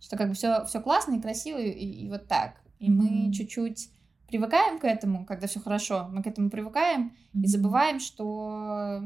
что как бы все, все классно и красиво, и, и вот так. И мы чуть-чуть привыкаем к этому, когда все хорошо, мы к этому привыкаем и забываем, что,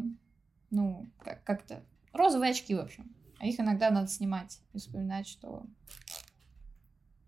ну, как- как-то розовые очки, в общем. А их иногда надо снимать и вспоминать, что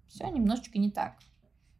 все немножечко не так.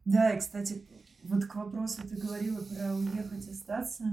Да, и, кстати, вот к вопросу ты говорила про уехать, остаться.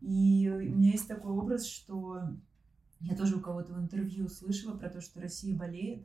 И у меня есть такой образ, что я тоже у кого-то в интервью слышала про то, что Россия болеет,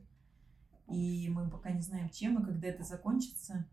и мы пока не знаем, чем и когда это закончится.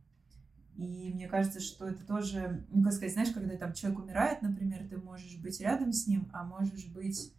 И мне кажется, что это тоже, ну, как сказать, знаешь, когда там человек умирает, например, ты можешь быть рядом с ним, а можешь быть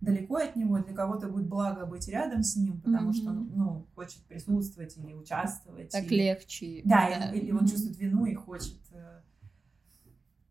далеко от него, для кого-то будет благо быть рядом с ним, потому mm-hmm. что он, ну, хочет присутствовать или участвовать. Так или... легче. Да, да. Или, или он mm-hmm. чувствует вину и хочет, э,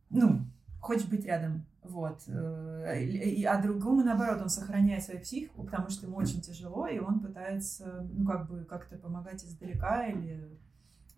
ну, хочет быть рядом. Вот. Э, а другому, наоборот, он сохраняет свою психику, потому что ему очень тяжело, и он пытается, ну, как бы, как-то помогать издалека или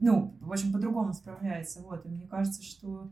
ну, в общем, по-другому справляется, вот, и мне кажется, что,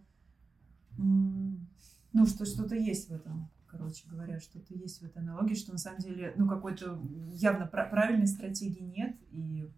ну, что что-то есть в этом, короче говоря, что-то есть в этой аналогии, что на самом деле, ну, какой-то явно правильной стратегии нет, и,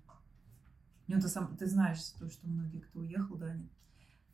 ну, ты сам, ты знаешь то, что многие, кто уехал, да, они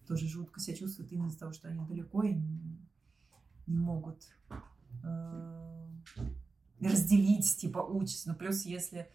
тоже жутко себя чувствуют именно из-за того, что они далеко и не, не могут э, разделить, типа, участь, но плюс если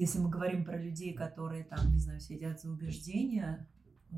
если мы говорим про людей, которые там, не знаю, сидят за убеждения, э,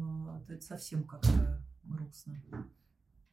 то это совсем как-то грустно.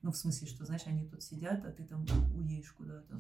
Ну, в смысле, что, знаешь, они тут сидят, а ты там уедешь куда-то.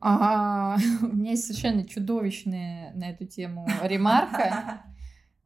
Ага, у меня есть совершенно чудовищная на эту тему ремарка.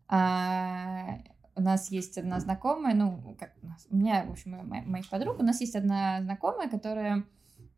А, у нас есть одна знакомая, ну, как у, нас, у меня, в общем, моих, моих подруг, у нас есть одна знакомая, которая,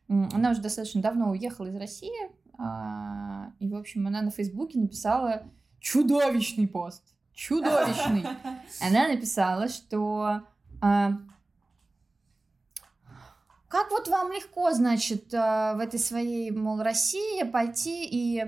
она уже достаточно давно уехала из России, а, и, в общем, она на Фейсбуке написала чудовищный пост. Чудовищный. Она написала, что а, как вот вам легко, значит, а, в этой своей, мол, России пойти и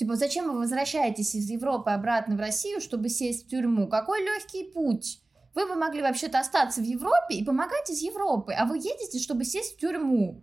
Типа, зачем вы возвращаетесь из Европы обратно в Россию, чтобы сесть в тюрьму? Какой легкий путь? Вы бы могли вообще-то остаться в Европе и помогать из Европы, а вы едете, чтобы сесть в тюрьму.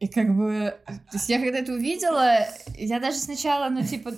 И как бы, то есть я когда это увидела, я даже сначала, ну, типа...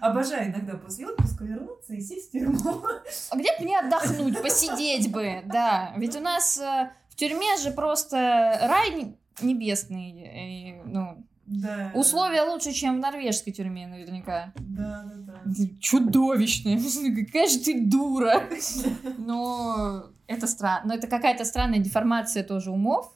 Обожаю иногда после отпуска вернуться и сесть в тюрьму. А где бы мне отдохнуть, посидеть бы, да. Ведь у нас э, в тюрьме же просто рай небесный. И, ну, да. Условия лучше, чем в норвежской тюрьме, наверняка. Да, да, да. Чудовищные. Какая же ты дура. Но это странно. Но это какая-то странная деформация тоже умов.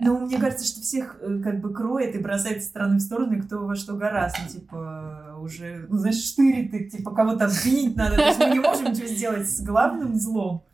Ну, мне кажется, что всех э, как бы кроет и бросает с стороны в сторону, кто во что гораздо, типа, уже, ну, знаешь, штырит, и, типа, кого-то обвинить надо. То есть мы не можем ничего сделать с главным злом.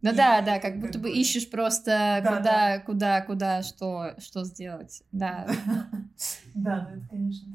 Ну и, да, да, как будто бы ищешь просто да, куда, да. куда, куда, что, что сделать. Да. Да, ну это, конечно,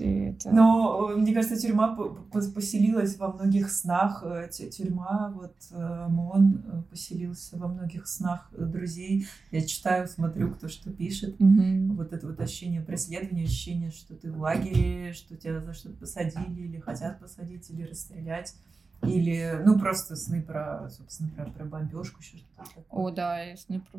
это... Но э, мне кажется, тюрьма поселилась во многих снах. Э, тюрьма, вот э, МОН поселился во многих снах друзей. Я читаю, смотрю, кто что пишет. Mm-hmm. Вот это вот ощущение преследования, ощущение, что ты в лагере, что тебя за что-то посадили или хотят посадить, или расстрелять. Или, ну, просто сны про, собственно, про, про бомбежку, еще что-то такое. О, да, сны про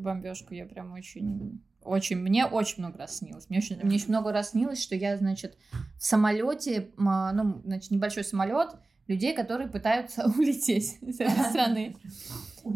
бомбежку я прям очень очень, мне очень много раз снилось. Мне очень, мне очень много раз снилось, что я, значит, в самолете, ну, значит, небольшой самолет, людей, которые пытаются улететь с этой страны.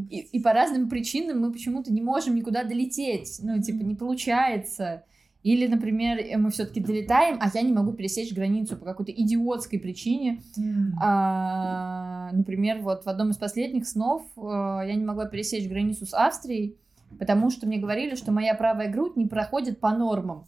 И, и по разным причинам мы почему-то не можем никуда долететь. Ну, типа, не получается. Или, например, мы все-таки долетаем, а я не могу пересечь границу по какой-то идиотской причине. Mm. А, например, вот в одном из последних снов а, я не могла пересечь границу с Австрией, потому что мне говорили, что моя правая грудь не проходит по нормам.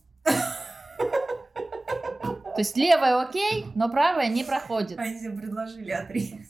То есть левая окей, но правая не проходит. Они тебе предложили отрезать.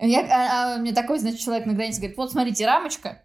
Я, а, а, мне такой, значит, человек на границе говорит, вот смотрите, рамочка,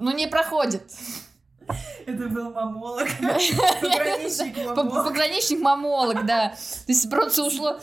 ну не проходит. Это был мамолог. Пограничник мамолог. Да. То есть просто ушло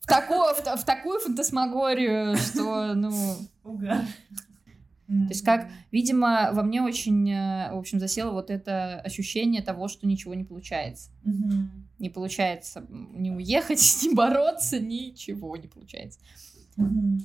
в такую, в, в такую фантасмагорию, что, ну... Угар. То есть как, видимо, во мне очень, э, в общем, засело вот это ощущение того, что ничего не получается. Мгм. Не получается не уехать, не бороться, ничего не получается. Мгм.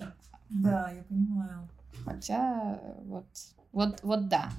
Да, я понимаю. Хотя э, вот, вот, вот да.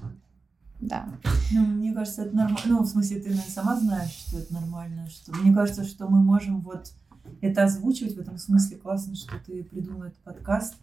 Да. Ну, мне кажется, это нормально. Ну, в смысле, ты наверное, сама знаешь, что это нормально. Что... Мне кажется, что мы можем вот это озвучивать в этом смысле. Классно, что ты придумал этот подкаст.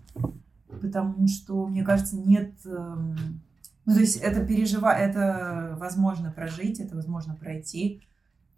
Потому что, мне кажется, нет... эм, Ну, то есть это пережива... это возможно прожить, это возможно пройти.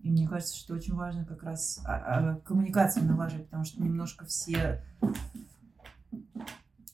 И мне кажется, что очень важно как раз а, а, коммуникацию налаживать, потому что немножко все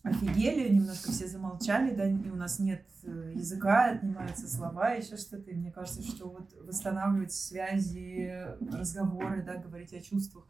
офигели, немножко все замолчали, да, и у нас нет э, языка, отнимаются слова, еще что-то. И мне кажется, что вот восстанавливать связи, разговоры, да, говорить о чувствах,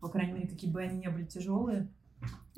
по крайней мере, какие бы они ни были тяжелые.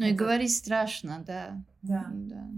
Ну и говорить страшно, да. Да. Да.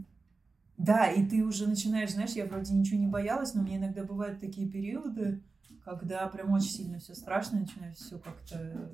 Да, и ты уже начинаешь, знаешь, я вроде ничего не боялась, но мне иногда бывают такие периоды, когда прям очень сильно все страшно, начинаю все как-то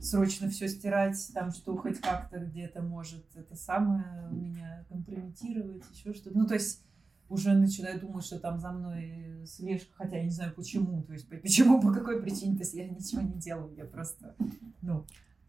срочно все стирать, там, что хоть как-то где-то может это самое меня компрометировать, еще что-то. Ну, то есть уже начинаю думать, что там за мной слежка, хотя я не знаю почему, то есть по- почему, по какой причине, то есть я ничего не делаю, я просто, ну,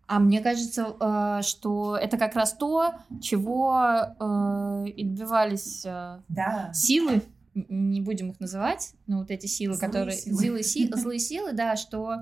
А мне кажется, э, что это как раз то, чего э, и добивались э, да, силы, не будем их называть, но вот эти силы, Злые которые... силы. Злые, си- злые силы, да, что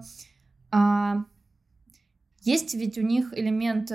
а, есть ведь у них элемент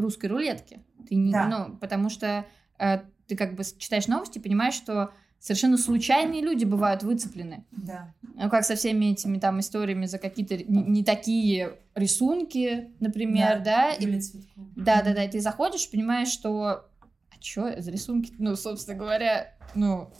русской рулетки. Ты не, Да. ну, потому что ты как бы читаешь новости, понимаешь, что совершенно случайные люди бывают выцеплены. да, Ну, как со всеми этими там историями за какие-то не, не такие рисунки, например, да? И- Юлия Цветкова. да, да, да, и ты заходишь, понимаешь, что а чё за рисунки? Ну, собственно говоря, ну...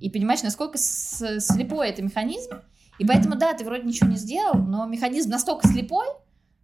И понимаешь, насколько слепой это механизм. И поэтому, да, ты вроде ничего не сделал, но механизм настолько слепой,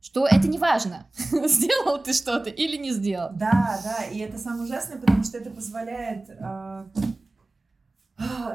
что это не важно, сделал ты что-то или не сделал. Да, да, и это самое ужасное, потому что это позволяет, э,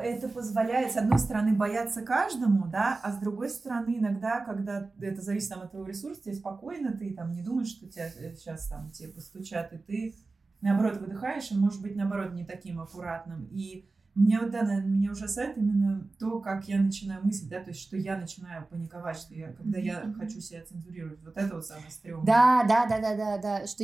это позволяет, с одной стороны, бояться каждому, да, а с другой стороны, иногда, когда это зависит там, от твоего ресурса, тебе спокойно, ты там не думаешь, что тебя сейчас там тебе постучат, и ты, наоборот, выдыхаешь, и, может быть, наоборот, не таким аккуратным. И меня вот, да, меня ужасает именно то, как я начинаю мыслить, да, то есть, что я начинаю паниковать, что я, когда я хочу себя цензурировать, вот это вот самое стрёмное. Да, да, да, да, да, да, что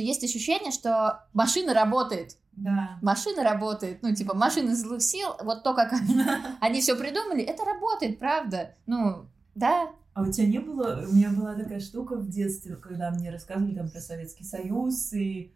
есть ощущение, что машина работает, Да. машина работает, ну, типа, машина злых сил, вот то, как они, они все придумали, это работает, правда, ну, да, А у тебя не было... У меня была такая штука в детстве, когда мне рассказывали там про Советский Союз и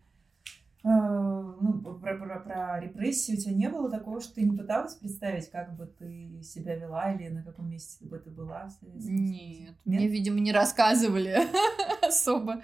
э, ну, про, про, про репрессии. У тебя не было такого, что ты не пыталась представить, как бы ты себя вела или на каком месте бы ты была в Советском Союзе? Нет, мне, видимо, не рассказывали особо.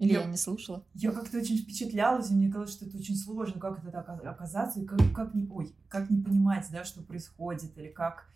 Или Я- я не слушала. Я как-то очень впечатлялась, и мне казалось, что это очень сложно, как это так оказаться, и как, как, не, ой, как не понимать, да, что происходит, или как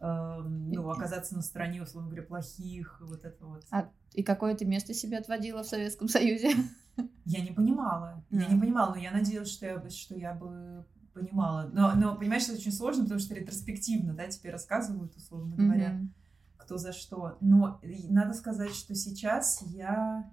эм, ну, оказаться на стороне, условно говоря, плохих, и вот это вот. А И какое ты место себе отводила в Советском Союзе? Я не понимала. Я не Мгм. понимала, но я надеялась, что я, бы- что я бы понимала. Но, но понимаешь, это очень сложно, потому что ретроспективно, да, тебе рассказывают, условно говоря, Мгм. кто за что. Но надо сказать, что сейчас я...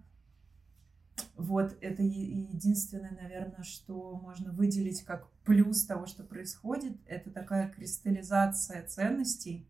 Вот это единственное, наверное, что можно выделить как плюс того, что происходит. Это такая кристаллизация ценностей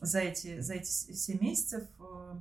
за эти, за эти с- семь месяцев. э,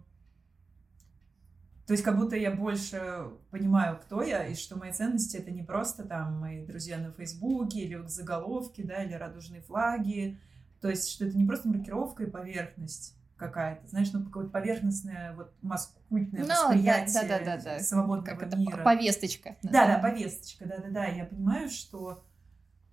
То есть как будто я больше понимаю, кто я, и что мои ценности это не просто там мои друзья на Фейсбуке или заголовки, да, или радужные флаги. То есть, что это не просто маркировка и поверхность какая-то, знаешь, ну какое-то поверхностное вот маскультное Ну, восприятие да, да, да, да. свободного Как мира. повесточка. Да, да, повесточка, да, да, да. Я понимаю, что,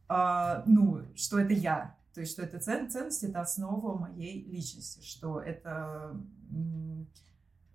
а, ну, что это я. То есть, что это цен, ценность, это основа моей личности, что это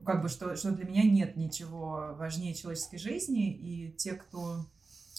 как бы, что, что для меня нет ничего важнее человеческой жизни, и те, кто,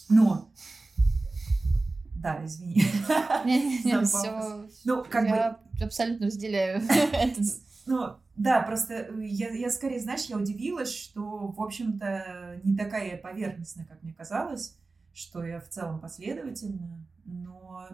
ну, да, извини. Не-не-не, За всё. Ну, как бы, Я абсолютно разделяю этот Ну, да, просто э, я, я скорее, знаешь, я удивилась, что, в общем-то, не такая я поверхностная, как мне казалось, что я в целом последовательна, но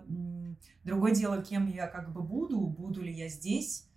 другое дело, кем я как бы буду, буду ли я здесь,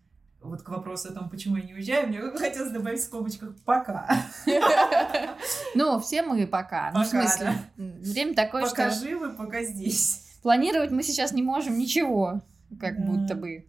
вот к вопросу о том, почему я не уезжаю, мне хотелось добавить в скобочках «пока». Ну, все мы пока. Ну, в смысле, время такое, что... Пока живы, пока здесь. Планировать мы сейчас не можем ничего, как будто бы.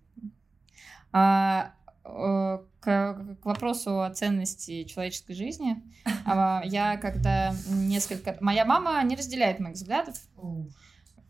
А, э, к, к вопросу о ценности человеческой жизни, а, я когда несколько... Моя мама не разделяет моих взглядов,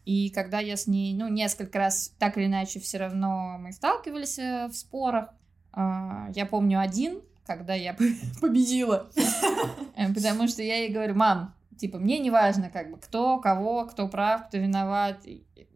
и когда я с ней, ну, несколько раз так или иначе все равно мы сталкивались э, в спорах, а, я помню один, когда я победила, э, потому что я ей говорю, мам, типа, мне не важно, как бы, кто, кого, кто прав, кто виноват,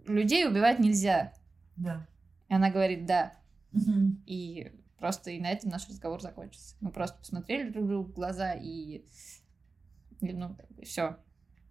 людей убивать нельзя. Да. И она говорит, да. И просто и на этом наш разговор закончился. Мы просто посмотрели друг другу в глаза и, и ну, все.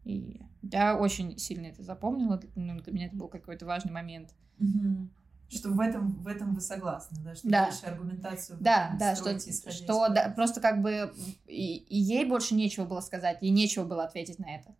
И я очень сильно это запомнила. Ну, для меня это был какой-то важный момент. Угу. Что в этом, в этом вы согласны, да? Что да. дальше аргументацию Да, да, что, что да, просто как бы и, и ей больше нечего было сказать, ей нечего было ответить на это.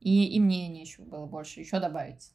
И, и мне нечего было больше еще добавить.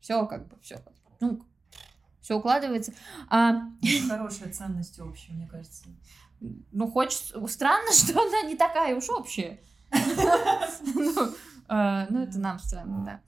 Все как бы, все. Ну, все укладывается. А... Хорошая ценность общая, мне кажется. Ну, хочется... Странно, что она не такая уж общая. А, ну, это нам странно, да.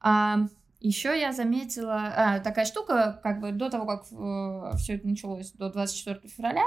А, Еще я заметила а, такая штука, как бы до того, как э, все это началось, до 24 февраля,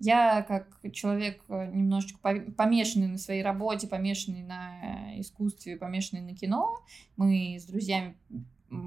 я как человек э, немножечко помешанный на своей работе, помешанный на искусстве, помешанный на кино, мы с друзьями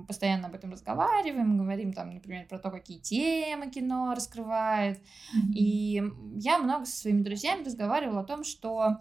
постоянно об этом разговариваем, говорим там, например, про то, какие темы кино раскрывает. Mm-hmm. И я много со своими друзьями разговаривала о том, что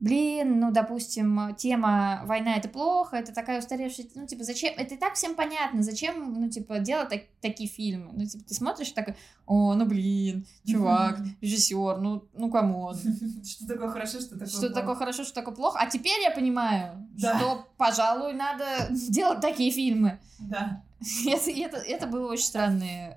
блин, ну, допустим, тема «война — это плохо», это такая устаревшая, ну, типа, зачем, это и так всем понятно, зачем, ну, типа, делать так, такие фильмы, ну, типа, ты смотришь такой, о, ну, блин, чувак, режиссер, ну, ну, come on. Что такое хорошо, что такое Что такое хорошо, что такое плохо, а теперь я понимаю, что, пожалуй, надо делать такие фильмы. Да. Это, это, это было очень странное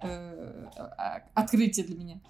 э, открытие для меня.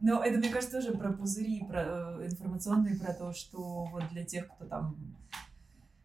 Но это, мне кажется, тоже про пузыри про, э, информационные, про то, что вот для тех, кто там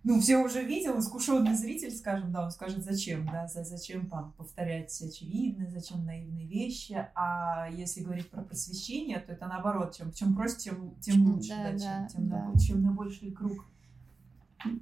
ну, все уже видел, искушенный зритель, скажем, да, он скажет, зачем, да, за, зачем там повторять очевидное, зачем наивные вещи, а если говорить про просвещение, то это наоборот, чем, чем проще, тем, тем лучше, да, да, чем, тем да. На, чем на больший круг.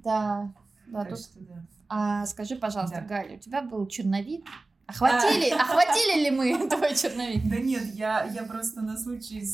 Да, да, тут... что, да. А скажи, пожалуйста, да. Галя, у тебя был черновик, Охватили, а. охватили ли мы твой черновик? Да нет, я, я просто на случай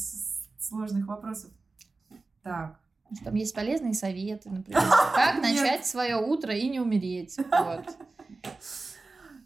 сложных вопросов. Так. Там есть полезные советы, например. Как начать свое утро и не умереть. Вот.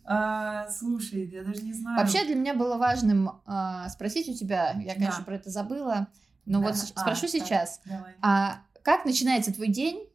А, слушай, я даже не знаю. Вообще для меня было важным а, спросить у тебя, я, конечно, да. про это забыла, но да. вот а, спрошу сейчас. Давай. А как начинается твой день?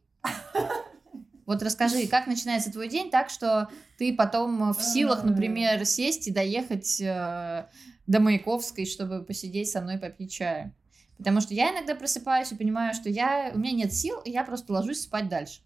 Вот расскажи, как начинается твой день так, что ты потом в силах, например, сесть и доехать э, до Маяковской, чтобы посидеть со мной попить чаю. Потому что я иногда просыпаюсь и понимаю, что я, у меня нет сил, и я просто ложусь спать дальше.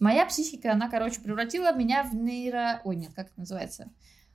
Моя психика, она, короче, превратила меня в нейро... Ой, нет, как это называется?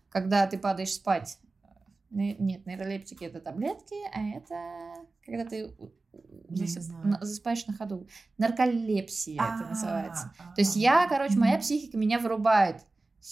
Когда ты падаешь спать. Нет, нейролептики это таблетки, а это когда ты засып... засыпаешь на ходу. Нарколепсия это называется. То есть я, короче, моя психика меня вырубает.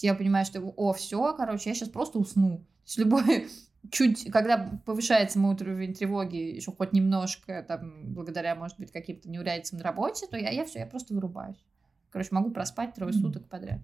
Я понимаю, что, о, все, короче, я сейчас просто усну. То есть любой чуть, когда повышается мой уровень тревоги, еще хоть немножко, там, благодаря, может быть, каким-то неурядицам на работе, то я, я все, я просто вырубаюсь. Короче, могу проспать трое суток подряд.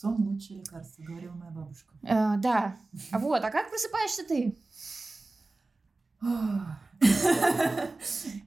Сон лучшее лекарство, говорила моя бабушка. А, да. Вот, а как просыпаешься ты?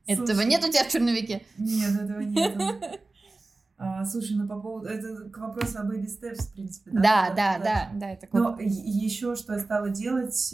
Этого нет у тебя в черновике? Нет, этого нет. А, слушай, ну по поводу... Это к вопросу о Baby Steps, в принципе, да? Да, да, да, это Но еще что я стала делать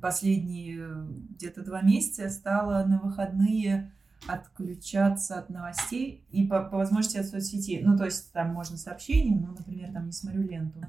последние где-то два месяца, стала на выходные отключаться от новостей и по, по возможности от соцсетей. Ну, то есть там можно сообщения, ну, например, там не смотрю ленту.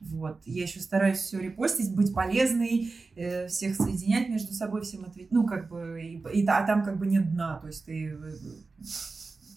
Вот. Я еще стараюсь все репостить, быть полезной, э, всех соединять между собой, всем ответить. Ну, как бы, и, и, а там как бы нет дна, то есть ты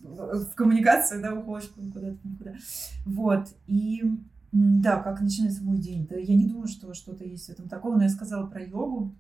в коммуникацию, да, уходишь куда-то никуда. Вот. И да, как начинается мой день? Да, я не думаю, что что-то есть в этом такого, но я сказала про йогу.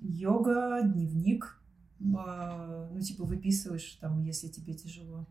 Йога, дневник, ну, типа, выписываешь там, если тебе тяжело.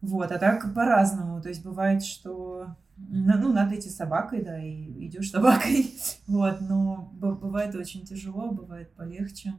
Вот, а так по-разному. То есть бывает, что ну, надо идти с собакой, да, и идешь с собакой. Вот, но бывает очень тяжело, бывает полегче.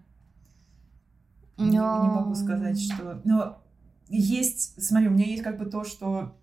Не, не могу сказать, что... Но есть, смотри, у меня есть как бы то, что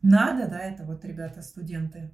надо, да, это вот ребята, студенты,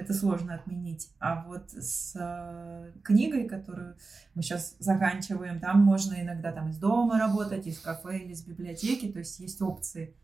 это сложно отменить. А вот с э, книгой, которую мы сейчас заканчиваем, там можно иногда там из дома работать, из кафе или из библиотеки, то есть есть опции.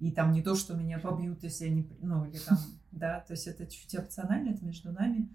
И там не то, что меня побьют, если я не... Ну, или там, да, то есть это чуть опционально, это между нами.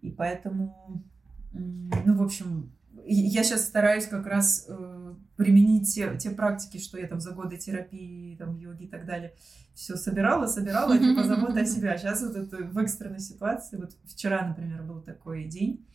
И поэтому, ну, в общем, я сейчас стараюсь как раз э, применить те, те практики, что я там за годы терапии, там, йоги и так далее, все собирала, собирала, типа забота о себе. А сейчас вот это в экстренной ситуации, вот вчера, например, был такой день,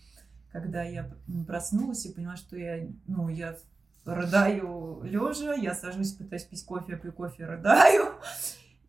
когда я проснулась и поняла, что я, ну, я рыдаю лежа, я сажусь, пытаюсь пить кофе, пью кофе, рыдаю,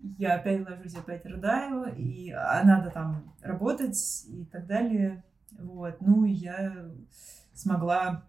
я опять ложусь, опять рыдаю, и а надо там работать и так далее. Вот. Ну, я смогла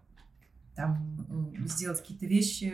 там сделать какие-то вещи,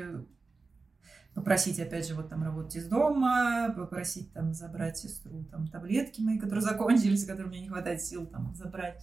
попросить, опять же, вот там работать из дома, попросить там забрать сестру там таблетки мои, которые закончились, которые мне не хватает сил там забрать,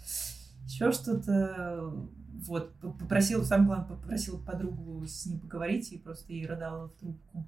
еще что-то. Вот, попросил, сам главное, попросил подругу с ней поговорить и просто ей рыдала в трубку.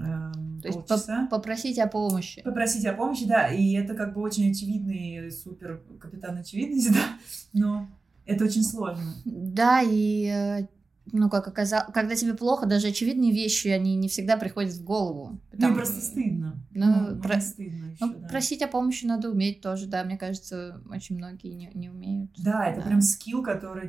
Эм, То есть по попросить о помощи. Попросить о помощи, да, и это как бы очень очевидный супер капитан очевидности, да, но это очень сложно. Да, и э, ну, как оказалось, когда тебе плохо, даже очевидные вещи, они не всегда приходят в голову. Потому... Ну, просто стыдно. Ну, ну про... стыдно еще, ну, да. просить о помощи надо уметь тоже, да, мне кажется, очень многие не, не умеют. Да, это да. прям скилл, который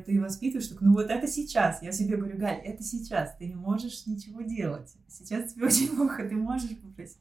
ты воспитываешь, так, ну вот это сейчас, я себе говорю, Галь, это сейчас, ты не можешь ничего делать, сейчас тебе очень плохо, ты можешь попросить.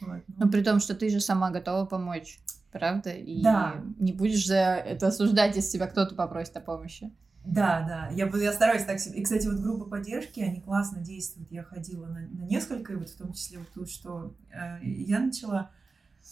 Вот, ну. Но при том, что ты же сама готова помочь, правда? И да. не будешь за это осуждать, если тебя кто-то попросит о помощи. Да, да. Я, я стараюсь так себе. И, кстати, вот группа поддержки, они классно действуют. Я ходила на, на несколько, и вот в том числе вот тут, что э, я начала...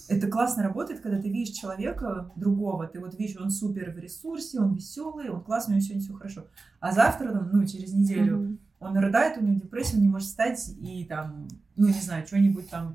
Это классно работает, когда ты видишь человека другого, ты вот видишь, он супер в ресурсе, он веселый, он классный, у него сегодня все хорошо. А завтра, там, ну, через неделю, mm-hmm. он рыдает, у него депрессия, он не может встать и там, ну, не знаю, что-нибудь там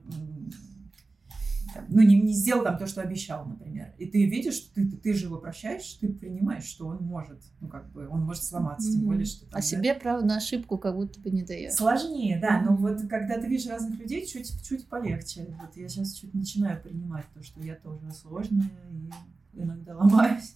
ну, не, не сделал там то, что обещал, например. И ты видишь, ты, ты, ты же его прощаешь, ты принимаешь, что он может, ну, как бы, он может сломаться, mm-hmm. тем более, что... Там, а да, себе, правда, на ошибку как будто бы не дает. Сложнее, да, но вот когда ты видишь разных людей, чуть-чуть полегче. Вот я сейчас чуть начинаю принимать то, что я тоже сложная, и иногда ломаюсь.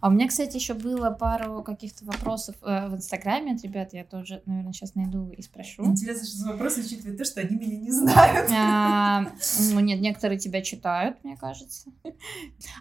А у меня, кстати, еще было пару каких-то вопросов э, в Инстаграме от ребят. Я тоже, наверное, сейчас найду и спрошу. Интересно, что за вопросы учитывая то, что они меня не знают. А, ну, нет, некоторые тебя читают, мне кажется.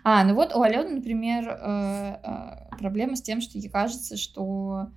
А, ну вот у Алены, например, э, э, проблема с тем, что ей кажется, что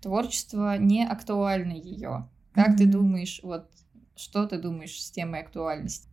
творчество не актуально ее. Как mm-hmm. ты думаешь, вот что ты думаешь с темой актуальности?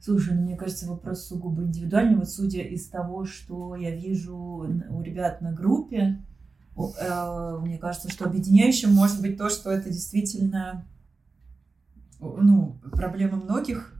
Слушай, ну мне кажется, вопрос сугубо индивидуальный. Вот судя из того, что я вижу у ребят на группе, э, мне кажется, что объединяющим может быть то, что это действительно ну, проблема многих.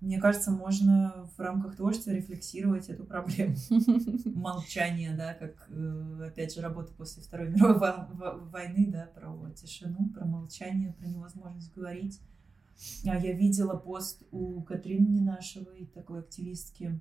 Мне кажется, можно в рамках творчества рефлексировать эту проблему. Молчание, да, как, э, опять же, работа после Второй мировой войны, да, про тишину, про молчание, про невозможность говорить я видела пост у Катрины Ненашевой, такой активистки,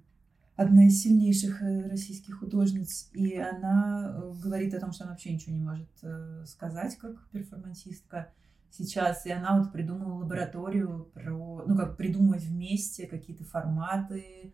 одна из сильнейших э, российских художниц, и она э, говорит о том, что она вообще ничего не может э, сказать как перформансистка сейчас, и она вот придумала лабораторию про, ну, как придумать вместе какие-то форматы,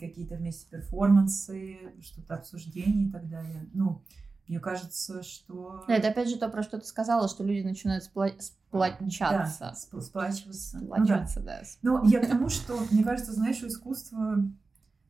какие-то вместе перформансы, что-то обсуждение и так далее. Ну, мне кажется, что... Это опять же то, про что ты сказала, что люди начинают спла... сплочаться. Да, сп сплачиваться. Сплачиваться, ну, да. да. Ну, я к тому, что, мне кажется, знаешь, у искусства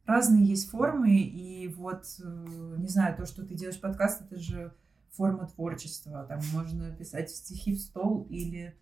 разные есть формы, и вот, э, не знаю, то, что ты делаешь подкаст, это же форма творчества. Там можно писать стихи в стол или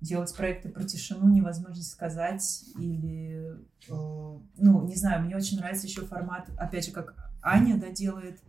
делать проекты про тишину, невозможность сказать, или, э, ну, не знаю, мне очень нравится еще формат, опять же, как Аня, да, делает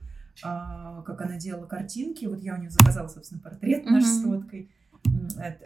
а, как она делала картинки. Вот я у нее заказала, собственно, портрет наш mm-hmm. с фоткой.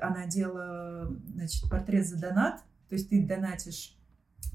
Она делала, значит, портрет за донат. То есть ты донатишь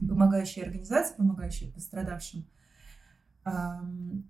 помогающей организации, помогающей пострадавшим.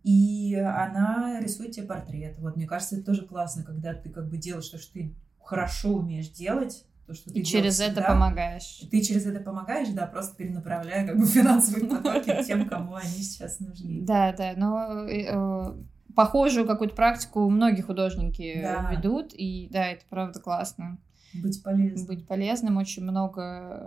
И она рисует тебе портрет. Вот, мне кажется, это тоже классно, когда ты как бы делаешь то, что ты хорошо умеешь делать, То, что И ты через делаешь это всегда. помогаешь. Ты через это помогаешь, да, просто перенаправляя как бы финансовые потоки тем, кому они сейчас нужны. Да, да, но э, э, похожую какую-то практику многие художники Да. ведут, и да, это правда классно. Быть полезным. Быть полезным, очень много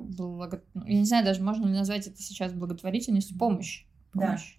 благо... ну, Я не знаю, даже можно ли назвать это сейчас благотворительностью, помощь. Да. помощь.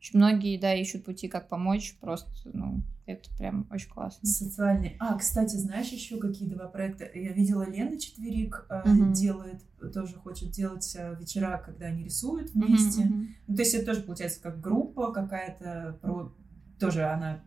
Очень многие, да, ищут пути, как помочь, просто, ну, это прям очень классно. Социальный. А, кстати, знаешь еще какие два проекта? Я видела Лена Четверик э, делает, тоже хочет делать э, вечера, когда они рисуют вместе. мгм. Ну, то есть это тоже получается как группа какая-то. Про... Тоже она,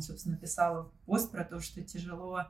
собственно, писала пост про то, что тяжело,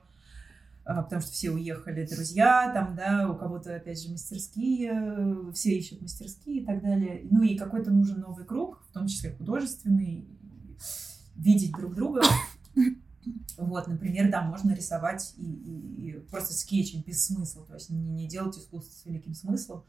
а, потому что все уехали друзья, там, да, у кого-то, опять же, мастерские, все ищут мастерские и так далее. Ну и какой-то нужен новый круг, в том числе художественный, видеть друг друга. Вот, например, да, можно рисовать и, и- и просто скетчить без смысла, то есть не, не делать искусство с великим смыслом,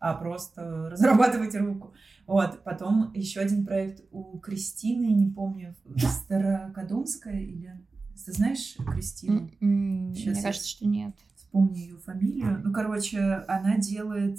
а просто разрабатывать руку. Вот, потом еще один проект у Кристины, не помню, Старокодумская или... Ты знаешь Кристину? М, м, Щас Мне кажется, что нет. вспомню ее фамилию. Ну, короче, она делает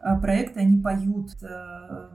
а, проект, они поют э,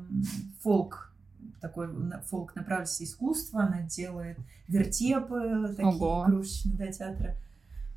фолк, такой фолк направленности искусства, она делает вертепы, такие игрушечные да, театры.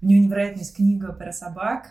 У нее невероятная книга про собак.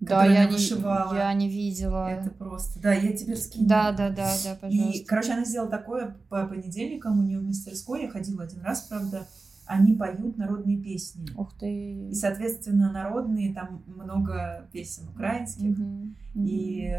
Да, я не, вышивала. я не видела. Это просто... Да, я тебе скину. Да, да, да, да, И, пожалуйста. короче, она сделала такое по понедельникам у нее в мастерской. Я ходила один раз, правда. Они поют народные песни. Ух ты. И, соответственно, народные, там много песен украинских. Мгм. И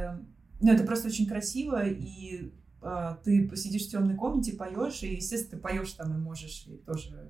ну, это просто очень красиво, и а, ты посидишь в темной комнате, поешь, и, естественно, ты поешь там и можешь и тоже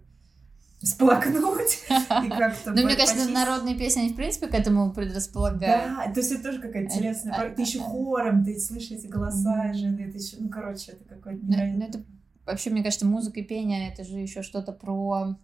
сплакнуть и как-то Ну, мне кажется, народные песни, они, в принципе, к этому предрасполагают. Да, то есть это тоже какая-то Э, практика. Ты еще хором, ты слышишь эти голоса жены, это еще... Ну, короче, это какой-то Ну, ну, это вообще, мне кажется, музыка и пение это же еще что-то про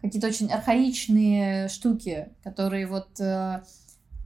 какие-то очень архаичные штуки, которые вот э,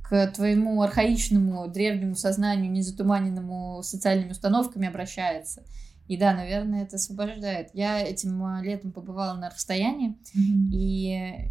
к твоему архаичному древнему сознанию, не затуманенному социальными установками обращается. И да, наверное, это освобождает. Я этим э, летом побывала на расстоянии, Мгм. и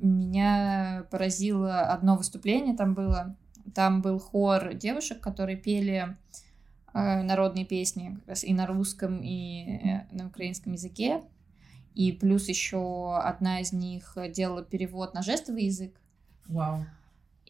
меня поразило одно выступление там было. Там был хор девушек, которые пели э, народные песни как раз и на русском, и э, на украинском языке. И плюс еще одна из них делала перевод на жестовый язык. Вау.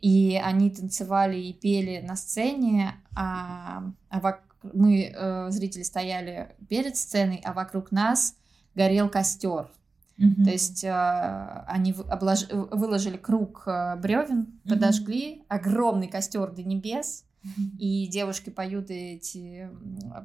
И они танцевали и пели на сцене, а, а вок- мы, э, зрители, стояли перед сценой, а вокруг нас горел костер. Мгм. То есть э, они облож- э, выложили круг бревен, подожгли огромный костер до небес, Мгм. и девушки поют эти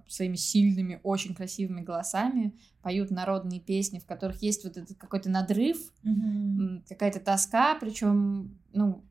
своими сильными, очень красивыми голосами, поют народные песни, в которых есть вот этот какой-то надрыв, м, какая-то тоска, причем, ну,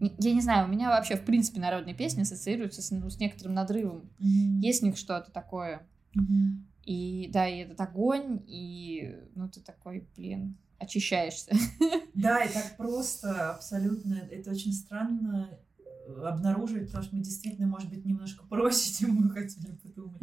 я не знаю, у меня вообще, в принципе, народные песни ассоциируются с, ну, с некоторым надрывом. Мгм. Есть в них что-то такое. Мгм. И да, и этот огонь, и ну ты такой, блин, очищаешься. Да, и так просто, абсолютно. Это очень странно э, обнаруживать, потому что мы действительно, может быть, немножко проще, чем мы хотели подумать.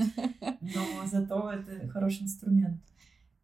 Но зато это хороший инструмент.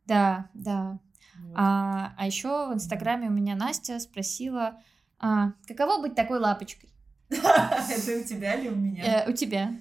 Да, да. Вот. А, а еще в Инстаграме у меня Настя спросила, а, каково быть такой лапочкой Это у тебя или у меня? Э, у тебя?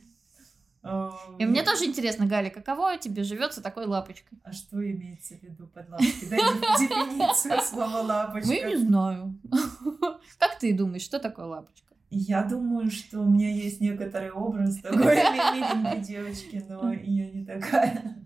И мне тоже интересно, Галя, каково тебе живется такой лапочкой? А что имеется в виду под лапочкой? Дай деф- дефиницию слова лапочка. Ну, я не знаю. Как ты думаешь, что такое лапочка? Я думаю, что у меня есть некоторый образ такой ми- миленькой девочки, но я не такая.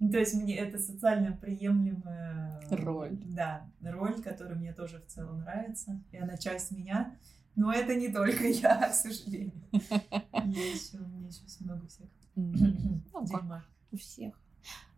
Ну, То есть мне это социально приемлемая Роль. Да, роль, которая мне тоже в целом нравится. И она часть меня. Но это не только я, к сожалению. Я еще, у меня еще много М, Ну, дерьма. у всех.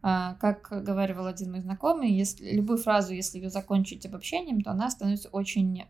А, как говорил один мой знакомый, если любую фразу, если ее закончить обобщением, то она становится очень,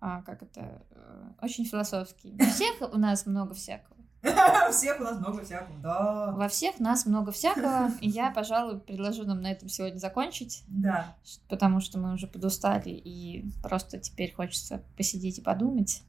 а, как это, э, очень философской. У всех у нас много всякого. У всех у нас много всякого, да. Во всех нас много всякого, и я, пожалуй, предложу нам на этом сегодня закончить, Да. потому что мы уже подустали, и просто теперь хочется посидеть и подумать.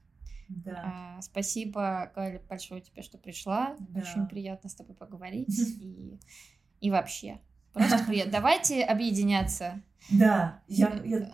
Да. А, спасибо, Галя, большое тебе, что пришла. Да. Очень приятно с тобой поговорить. И, и вообще, просто приятно. Давайте объединяться. Да. Я, я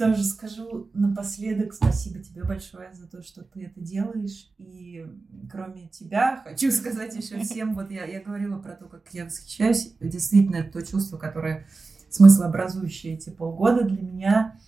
тоже скажу напоследок спасибо тебе большое за то, что ты это делаешь. И кроме тебя, хочу сказать еще всем, вот я, я говорила про то, как я восхищаюсь. Действительно, это то чувство, которое смыслообразующее эти полгода для меня.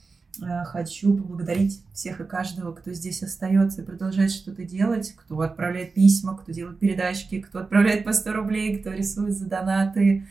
Э, хочу поблагодарить всех и каждого, кто здесь остается и продолжает что-то делать, кто отправляет письма, кто делает передачки, кто отправляет по 100 рублей, кто рисует за донаты,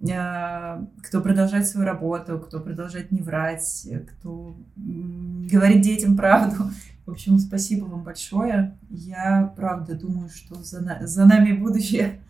кто продолжает свою работу, кто продолжает не врать, кто говорит детям правду. В общем, спасибо вам большое. Я правда думаю, что за, на... за нами будущее.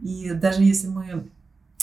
И даже если мы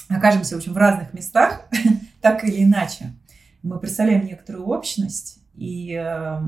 окажемся в общем, в разных местах, так или иначе, мы представляем некоторую общность. И э,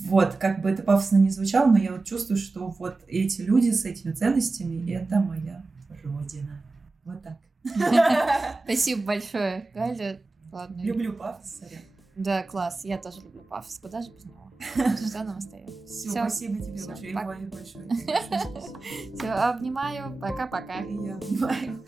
вот, как бы это пафосно не звучало, но я вот чувствую, что вот эти люди с этими ценностями — это моя родина. Вот так. Спасибо большое, Галя. Ладно. Люблю пафос, сорян. Да, класс. Я тоже люблю пафос. Куда же без него? Что нам остается? Все, спасибо тебе большое. И большое. Все, обнимаю. Пока-пока. И я обнимаю.